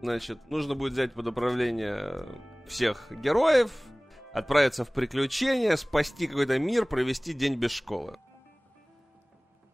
значит, нужно будет взять под управление всех героев, отправиться в приключения, спасти какой-то мир, провести день без школы.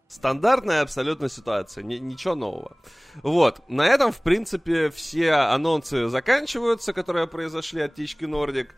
Стандартная абсолютно ситуация, ни- ничего нового. Вот, на этом, в принципе, все анонсы заканчиваются, которые произошли от Тички Нордик.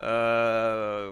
Э,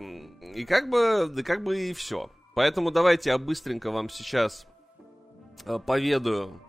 И как бы, да как бы и все. Поэтому давайте я быстренько вам сейчас э, поведаю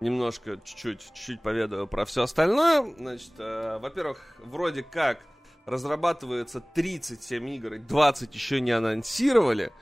немножко, чуть-чуть, чуть-чуть поведаю про все остальное. Значит, э, во-первых, вроде как разрабатывается 37 игр, и 20 еще не анонсировали.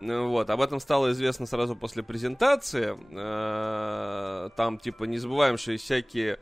Ну Вот, об этом стало известно сразу после презентации. Э, Там, типа, не забываем, что есть всякие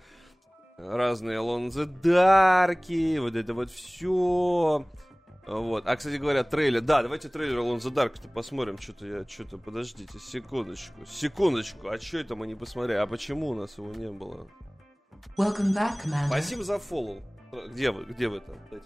разные Alone the вот это вот все. Вот. А, кстати говоря, трейлер. Да, давайте трейлер Alone the Dark-то посмотрим. Что-то я, что-то, подождите, секундочку. Секундочку, а что это мы не посмотрели? А почему у нас его не было? Welcome back, Commander. Спасибо за фоллоу. Где вы? Где вы там? Дайте.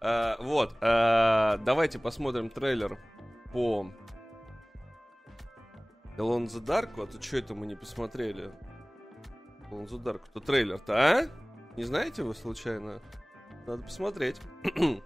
А, вот. а, давайте посмотрим трейлер по Alone the Dark. А то что это мы не посмотрели? Alone the Dark. То трейлер-то, а? Не знаете вы случайно? Надо посмотреть.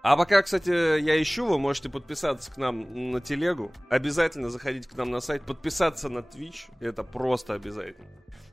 А пока, кстати, я ищу, вы можете подписаться к нам на телегу. Обязательно заходить к нам на сайт, подписаться на Twitch. Это просто обязательно.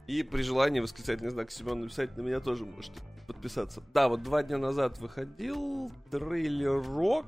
И при желании восклицательный знак Семен написать на меня тоже можете подписаться. Да, вот два дня назад выходил трейлерок.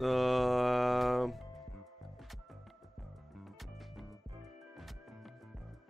А,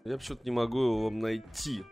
Я почему-то не могу его вам найти.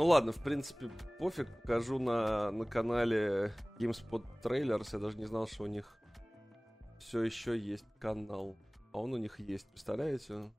Ну ладно, в принципе, пофиг, покажу на, на канале GameSpot Trailers. Я даже не знал, что у них все еще есть канал. А он у них есть, представляете?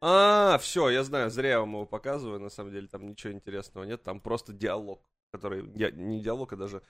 А, все, я знаю, зря я вам его показываю. На самом деле там ничего интересного нет. Там просто диалог, который... Не диалог, а даже...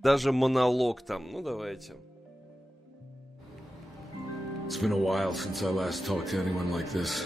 Даже монолог там. Ну, давайте. It's been a while since I last talked to anyone like this.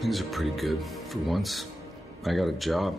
Things are pretty good, for once. I got a job.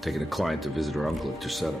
Taking a client to visit her uncle at Terceta.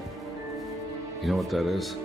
You know what that is?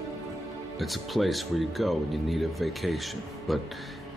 It's a place where you go when you need a vacation, but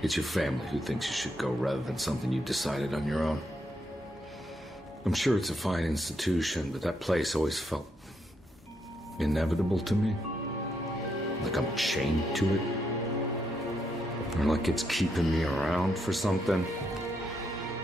it's your family who thinks you should go rather than something you decided on your own. I'm sure it's a fine institution, but that place always felt inevitable to me. Like I'm chained to it. Or like it's keeping me around for something.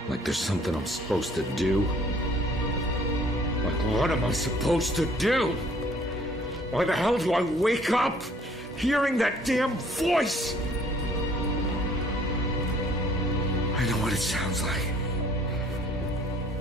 Like there's something I'm supposed to do. What am I supposed to do? Why the hell do I wake up hearing that damn voice? I know what it sounds like.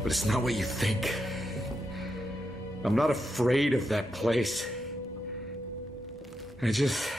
But it's not what you think. I'm not afraid of that place. I just.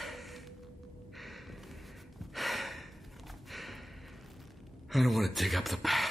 I don't want to dig up the past.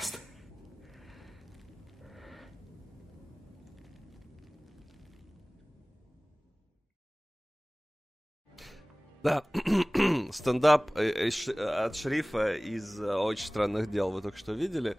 Да, стендап э, э, от шерифа из «Очень странных дел» вы только что видели.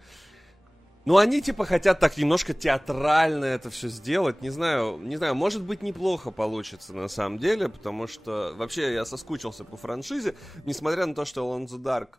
Ну, они, типа, хотят так немножко театрально это все сделать. Не знаю, не знаю, может быть, неплохо получится на самом деле, потому что вообще я соскучился по франшизе, несмотря на то, что Alone Dark,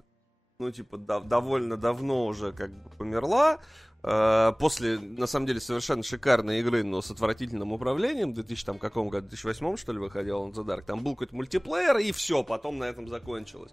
ну, типа, да, довольно давно уже как бы померла, э, после, на самом деле, совершенно шикарной игры, но с отвратительным управлением, в 2000, там, каком году, 2008, что ли, выходил Alone the Dark, там был какой-то мультиплеер, и все, потом на этом закончилось.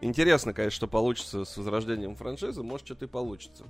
Интересно, конечно, что получится с возрождением франшизы, может, что-то и получится.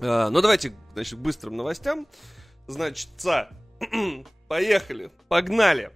А, ну, давайте, значит, быстрым новостям. Значит, ца, поехали, погнали.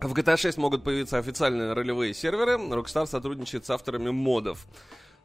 В GTA 6 могут появиться официальные ролевые серверы. Rockstar сотрудничает с авторами модов.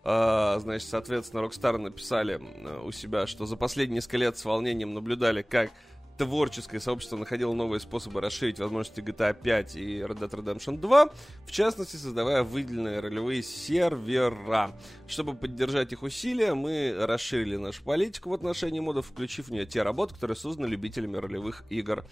Uh, значит, соответственно, Rockstar написали uh, у себя, что за последние несколько лет с волнением наблюдали, как творческое сообщество находило новые способы расширить возможности GTA 5 и Red Dead Redemption 2, в частности, создавая выделенные ролевые сервера. Чтобы поддержать их усилия, мы расширили нашу политику в отношении модов, включив в нее те работы, которые созданы любителями ролевых игр.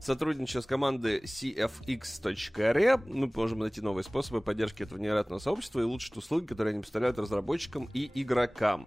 Сотрудничая с командой cfx.re, мы можем найти новые способы поддержки этого невероятного сообщества и улучшить услуги, которые они представляют разработчикам и игрокам.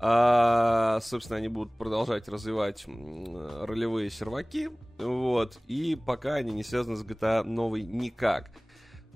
А, собственно, они будут продолжать развивать ролевые серваки. Вот. И пока они не связаны с GTA новый никак.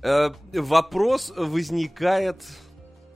Э, вопрос возникает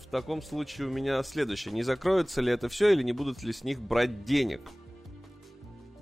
в таком случае у меня следующий. Не закроется ли это все или не будут ли с них брать денег?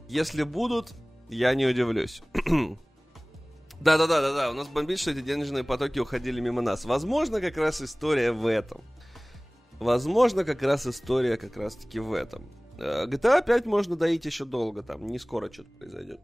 Если будут, я не удивлюсь. Да-да-да-да-да, у нас бомбит, что эти денежные потоки уходили мимо нас. Возможно, как раз история в этом. Возможно, как раз история как раз-таки в этом. Э, GTA 5 можно доить еще долго, там не скоро что-то произойдет.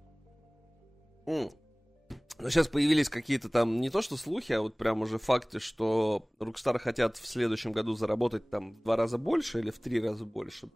Но сейчас появились какие-то там, не то что слухи, а вот прям уже факты, что Rockstar хотят в следующем году заработать там в два раза больше или в три раза больше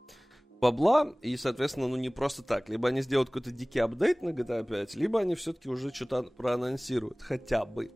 бабла, и, соответственно, ну не просто так. Либо они сделают какой-то дикий апдейт на GTA 5, либо они все-таки уже что-то проанонсируют, хотя бы.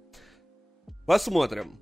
Посмотрим.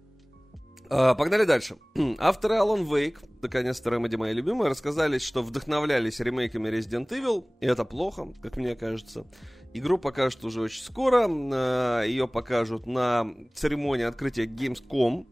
А, погнали дальше. Авторы Alan Wake, наконец-то Remedy мои любимые, рассказали, что вдохновлялись ремейками Resident Evil, и это плохо, как мне кажется. Игру покажут уже очень скоро, а, ее покажут на церемонии открытия Gamescom,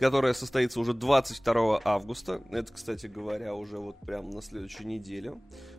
которая состоится уже 22 августа. Это, кстати говоря, уже вот прямо на следующей неделе,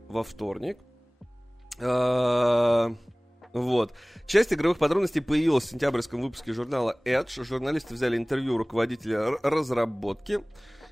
во вторник. А, вот. Часть игровых подробностей появилась в сентябрьском выпуске журнала Edge. Журналисты взяли интервью руководителя разработки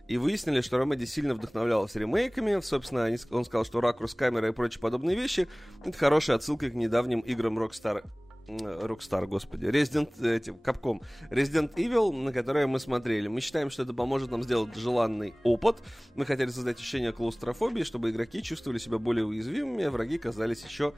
и выяснили, что Remedy сильно вдохновлялась ремейками. Собственно, он сказал, что ракурс камеры и прочие подобные вещи — это хорошая отсылка к недавним играм Rockstar Rockstar, господи, Resident, этим, Capcom, Resident Evil, на которое мы смотрели. Мы считаем, что это поможет нам сделать желанный опыт. Мы хотели создать ощущение клаустрофобии, чтобы игроки чувствовали себя более уязвимыми, а враги казались еще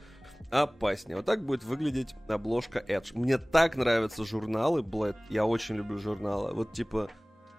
опаснее. Вот так будет выглядеть обложка Edge. Мне так нравятся журналы, блэд, я очень люблю журналы. Вот типа,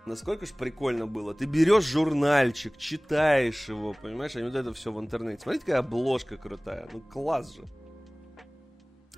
Насколько ж прикольно было. Ты берешь журнальчик, читаешь его, понимаешь, а не вот это все в интернете. Смотрите, какая обложка крутая. Ну, класс же.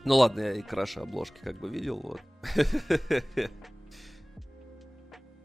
Ну ладно, я и краше обложки как бы видел, вот.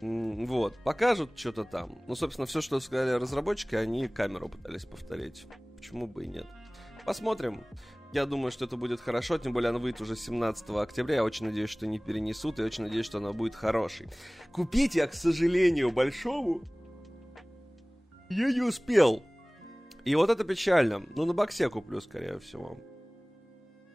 Вот, покажут что-то там. Ну, собственно, все, что сказали разработчики, они камеру пытались повторить. Почему бы и нет? Посмотрим. Я думаю, что это будет хорошо, тем более она выйдет уже 17 октября. Я очень надеюсь, что не перенесут, и очень надеюсь, что она будет хорошей. Купить я, к сожалению, большому я не успел. И вот это печально. Ну, на боксе куплю, скорее всего.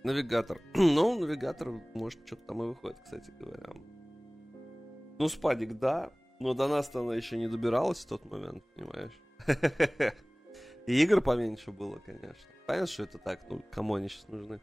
Навигатор. ну, навигатор, может, что-то там и выходит, кстати говоря. Ну, спадик, да. Но до нас-то она еще не добиралась в тот момент, понимаешь? И игр поменьше было, конечно. Понятно, что это так, ну, кому они сейчас нужны.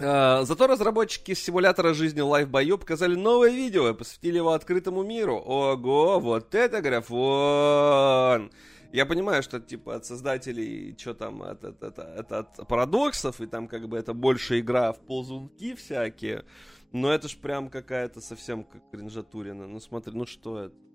А, зато разработчики симулятора жизни Life by показали новое видео и посвятили его открытому миру. Ого, вот это графон! Я понимаю, что типа от создателей, что там, от, от, от, от, от парадоксов, и там как бы это больше игра в ползунки всякие. Но это ж прям какая-то совсем как кринжатурина. Ну смотри, ну что это?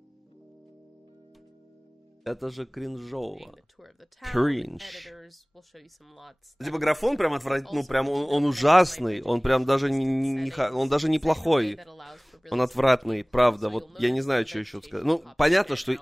Это же кринжово. Кринж. Типа графон прям отвратительный, ну прям он, он ужасный, он прям даже не, не, он даже неплохой. Он отвратный, правда. Вот я не знаю, что еще сказать. Ну, понятно, что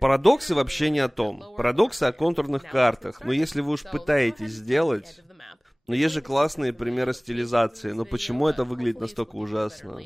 парадоксы вообще не о том. Парадоксы о контурных картах. Но если вы уж пытаетесь сделать Но есть же классные примеры стилизации, но почему это выглядит настолько ужасно?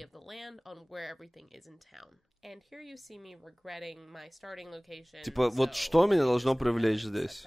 Типа, вот что меня должно привлечь здесь?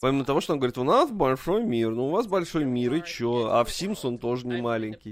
Помимо того, что он говорит, у нас большой мир, ну у вас большой мир, и чё? А в Sims он тоже не маленький.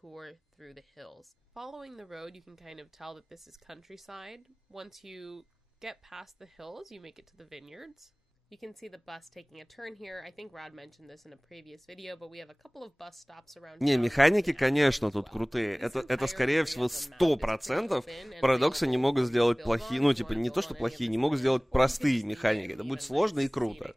tour through the hills. Following the road, you can kind of tell that this is countryside. Once you get past the hills, you make it to the vineyards. You can see the bus taking a turn here. I think Rod mentioned this in a previous video, but we have a couple of bus stops around. Не, механики, конечно, тут крутые. Это, это скорее всего сто процентов. Парадоксы не могут сделать плохие, ну, типа, не то, что плохие, не могут сделать простые механики. Это будет сложно и круто.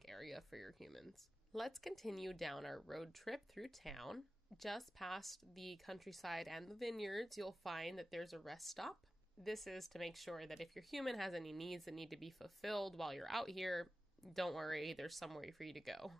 Let's continue down our road trip through town. Just past the countryside and the vineyards, you'll find that there's a rest stop. This is to make sure that if your human has any needs that need to be fulfilled while you're out here, don't worry, there's somewhere for you to go.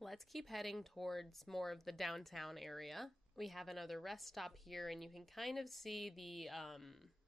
Let's keep heading towards more of the downtown area. We have another rest stop here, and you can kind of see the um,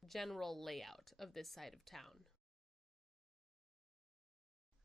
general layout of this side of town.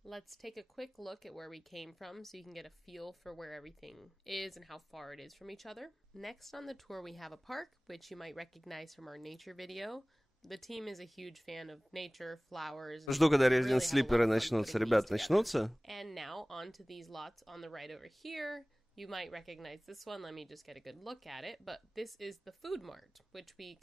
Let's take a quick look at where we came from so you can get a feel for where everything is and how far it is from each other. Next on the tour, we have a park, which you might recognize from our nature video. The team is a huge fan of nature, flowers. Жду, когда Resident Sleeper начнутся. Ребят, начнутся? And now on to these lots on the right over here. You might recognize this one. Let me just get a good look at it. But this is the Food Mart, which we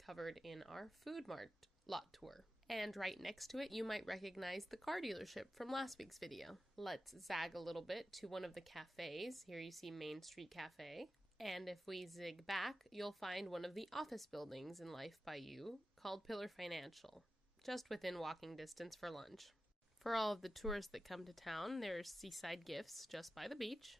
covered in our Food Mart lot tour. And right next to it, you might recognize the car dealership from last week's video. Let's zag a little bit to one of the cafes. Here you see Main Street Cafe. And if we zig back, you'll find one of the office buildings in Life by You called Pillar Financial, just within walking distance for lunch. For all of the tourists that come to town, there's seaside gifts just by the beach.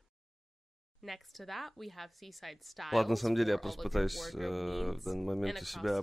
Ладно, на самом деле я просто пытаюсь э, в данный момент у себя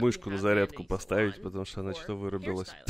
мышку на зарядку поставить, потому что она что-то вырубилась.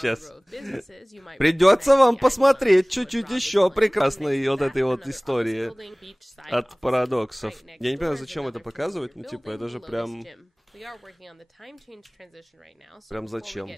Сейчас. Придется вам посмотреть чуть-чуть еще прекрасной вот этой вот истории от парадоксов. Я не понимаю, зачем это показывать, ну типа это же прям... Прям зачем?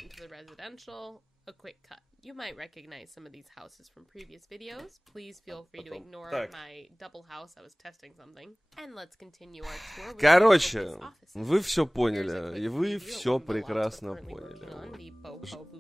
A quick cut. You might recognize some of these houses from previous videos. Please feel free to ignore так. my double house. I was testing something. And let's continue our tour. Короче, вы все поняли, и вы все прекрасно поняли.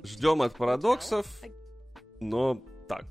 Ждем от парадоксов, но так.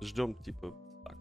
Ждем типа так.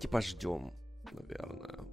Типа ждем, наверное.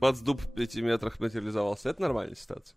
Бацдуб в пяти метрах материализовался. Это нормальная ситуация.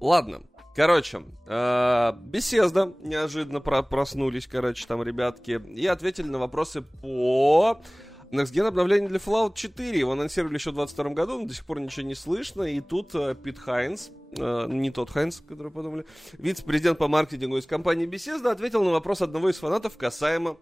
Ладно, Короче, э, беседа неожиданно про проснулись, короче, там ребятки, и ответили на вопросы по Next Gen обновление для Fallout 4. Его анонсировали еще в 22 году, но до сих пор ничего не слышно. И тут э, Пит Хайнс, э, не тот Хайнс, который подумали, вице-президент по маркетингу из компании Bethesda, ответил на вопрос одного из фанатов касаемо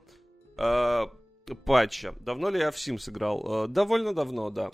патча. Давно ли я в Sims играл? Э, довольно давно, да.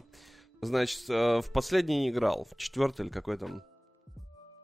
Значит, в последний не играл, в четвертый или какой там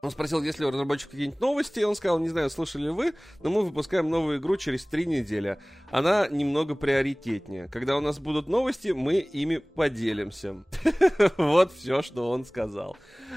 он спросил, есть ли у разработчиков какие-нибудь новости, и он сказал, не знаю, слышали ли вы, но мы выпускаем новую игру через три недели. Она немного приоритетнее. Когда у нас будут новости, мы ими поделимся. Вот все, что он сказал.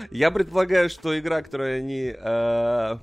Я предполагаю, что игра, которую они э,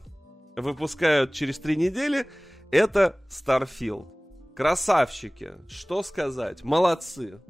выпускают через три недели, это Starfield. Красавчики, что сказать, молодцы.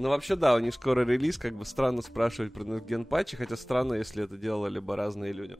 Ну, вообще, да, у них скоро релиз, как бы странно спрашивать про ген патчи, хотя странно, если это делали бы разные люди.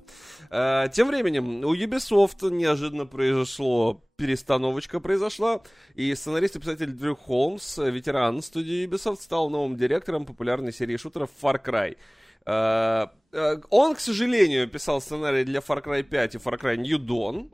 А, тем временем, у Ubisoft неожиданно произошло, перестановочка произошла, и сценарист и писатель Дрю Холмс, ветеран студии Ubisoft, стал новым директором популярной серии шутеров Far Cry. А, а, он, к сожалению, писал сценарий для Far Cry 5 и Far Cry New Dawn,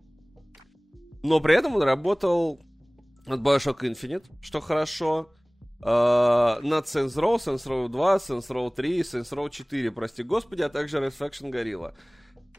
но при этом он работал над Bioshock Infinite, что хорошо, над Saints Row, Saints Row 2, Saints Row 3, Saints Row 4, прости господи, а также Red Faction Gorilla.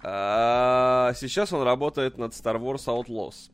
Uh, сейчас он работает над Star Wars Outlaws.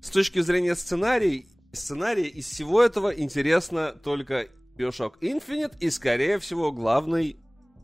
С точки зрения сценария, сценария из всего этого интересно только Bioshock Infinite, и, скорее всего, главной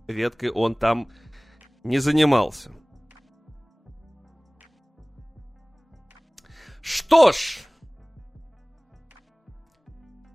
веткой он там не занимался. Что ж,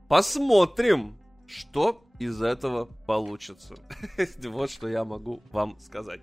Посмотрим, что из этого получится. вот что я могу вам сказать.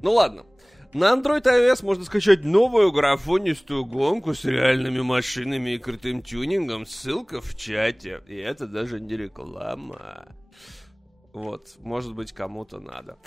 Ну ладно. На Android iOS можно скачать новую графонистую гонку с реальными машинами и крутым тюнингом. Ссылка в чате. И это даже не реклама. Вот, может быть, кому-то надо.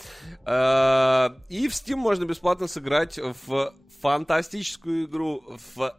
А, и в Steam можно бесплатно сыграть в фантастическую игру в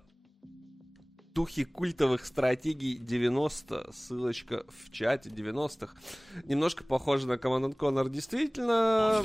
духе культовых стратегий 90. Ссылочка в чате 90-х. Немножко похоже на Command Conquer. Действительно,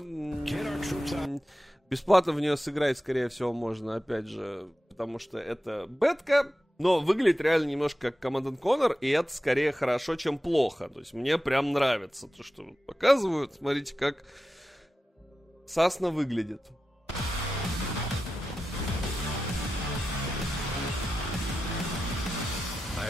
бесплатно в нее сыграть, скорее всего, можно, опять же, потому что это бетка, но выглядит реально немножко как Command Conquer, и это скорее хорошо, чем плохо. То есть мне прям нравится то, что показывают. Смотрите, как Сасна выглядит.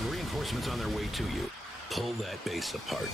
Have reinforcements on their way to you. Pull that base apart.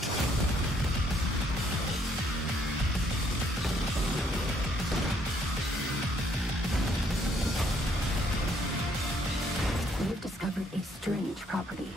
We've discovered a strange property.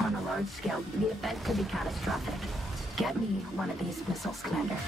On a large scale, the event could be catastrophic. Get me one of these missiles, Commander.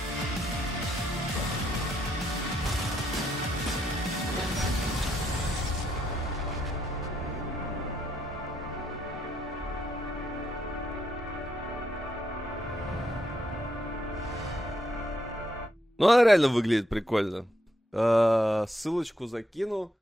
Ну, она реально выглядит прикольно. А, ссылочку закину.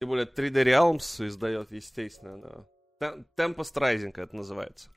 Тем более 3D Realms издает, естественно. Да. Tempest Rising это называется.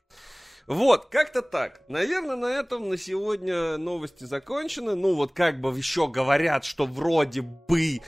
Вот, как-то так. Наверное, на этом на сегодня новости закончены. Ну, вот как бы еще говорят, что вроде бы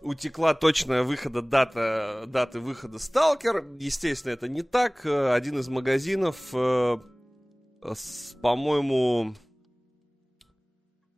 утекла точная выхода дата, даты выхода Сталкер. Естественно, это не так. Один из магазинов, э, по-моему,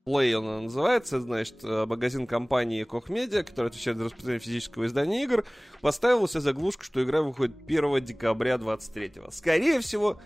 Play она называется, значит, э, магазин компании Koch Media, который отвечает за распространение физического издания игр, поставил себе заглушку, что игра выходит 1 декабря 23 Скорее всего,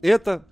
это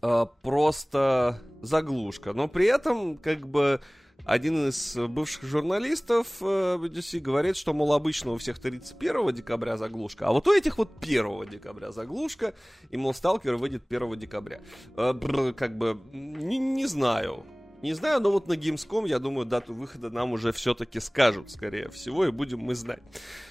э, просто заглушка. Но при этом, как бы, один из бывших журналистов э, BGC говорит, что, мол, обычно у всех 31 декабря заглушка, а вот у этих вот 1 декабря заглушка, и, мол, Сталкер выйдет 1 декабря. Э, бр, как бы, не, не знаю. Не знаю, но вот на Gamescom, я думаю, дату выхода нам уже все-таки скажут, скорее всего, и будем мы знать.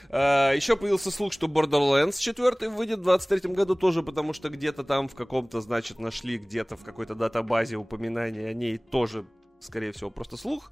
А, еще появился слух, что Borderlands 4 выйдет в 23 году тоже, потому что где-то там в каком-то, значит, нашли где-то в какой-то датабазе упоминание о ней тоже, скорее всего, просто слух.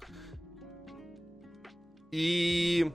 И...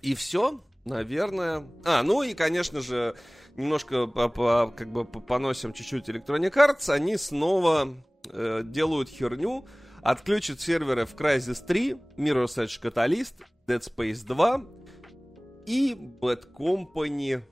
И все, наверное. А, ну и, конечно же, немножко по, по, как бы поносим чуть-чуть Electronic Arts, они снова э, делают херню, отключат серверы в Crysis 3, Mirror's Edge Catalyst, Dead Space 2 и Bad Company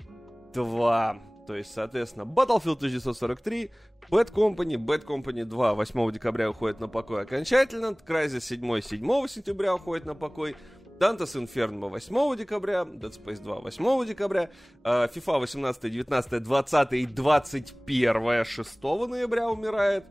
2. То есть, соответственно, Battlefield 1943, Bad Company, Bad Company 2 8 декабря уходит на покой окончательно, Crysis 7 7 сентября уходит на покой, Dante's Inferno 8 декабря, Dead Space 2 8 декабря, FIFA 18, 19, 20 и 21 6 ноября умирает,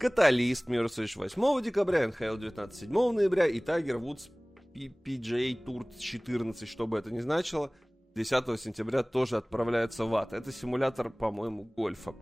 Каталист Edge 8 декабря, NHL 19 7 ноября и Tiger Woods PGA Tour 14, что бы это ни значило, 10 сентября тоже отправляется в ад. Это симулятор, по-моему, гольфа.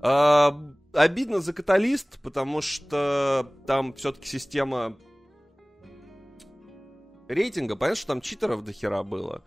А, обидно за каталист, потому что там все-таки система рейтинга. Понятно, что там читеров до хера было.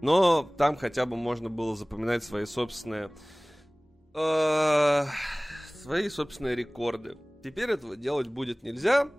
Но там хотя бы можно было запоминать свои собственные... Э, свои собственные рекорды. Теперь этого делать будет нельзя.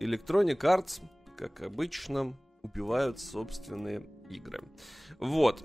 Electronic Arts, как обычно, убивают собственные игры. Вот.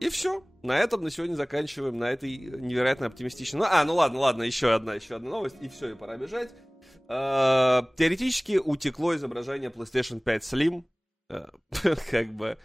И все. На этом на сегодня заканчиваем, на этой невероятно оптимистичной... Ну, а, ну ладно, ладно, еще одна, еще одна новость, и все, и пора бежать. Uh, теоретически утекло изображение PlayStation 5 Slim. Uh, как бы...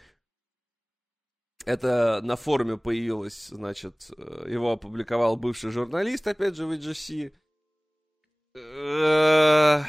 Это на форуме появилось, значит, его опубликовал бывший журналист, опять же, в EGC. Uh...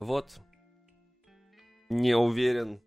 Вот. Не уверен.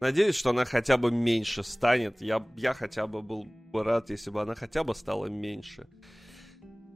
Надеюсь, что она хотя бы меньше станет. Я, я хотя бы был бы рад, если бы она хотя бы стала меньше.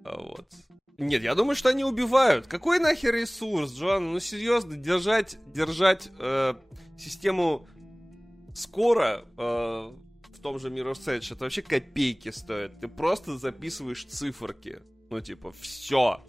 А вот. Нет, я думаю, что они убивают. Какой нахер ресурс, Джоан? Ну серьезно, держать, держать э, систему скоро э, в том же Mirror's Edge, это вообще копейки стоит. Ты просто записываешь циферки. Ну, типа, все.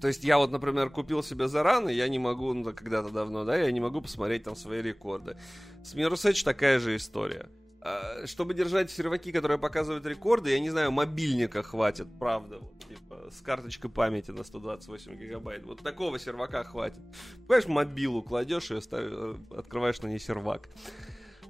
То есть я вот, например, купил себе заран, я не могу, ну, когда-то давно, да, я не могу посмотреть там свои рекорды. С Mirror's Edge такая же история. А, чтобы держать серваки, которые показывают рекорды, я не знаю, мобильника хватит, правда, вот, типа, с карточкой памяти на 128 гигабайт. Вот такого сервака хватит. Понимаешь, мобилу кладешь и ставишь, э, открываешь на ней сервак.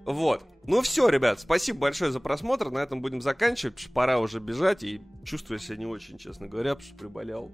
Вот. Ну все, ребят, спасибо большое за просмотр. На этом будем заканчивать, пора уже бежать. И чувствую себя не очень, честно говоря, потому что приболел.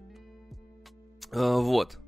А, вот.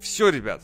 Все, ребят.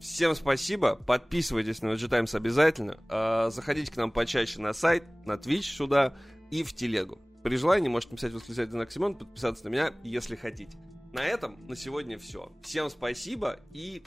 Всем спасибо. Подписывайтесь на VG обязательно. А, заходите к нам почаще на сайт, на Twitch сюда и в телегу. При желании можете написать восклицательный знак Симон, подписаться на меня, если хотите. На этом на сегодня все. Всем спасибо и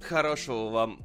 хорошего вам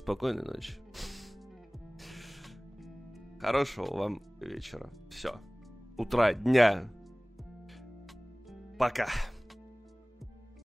Спокойной ночи. Хорошего вам вечера. Все. Утра, дня. Пока.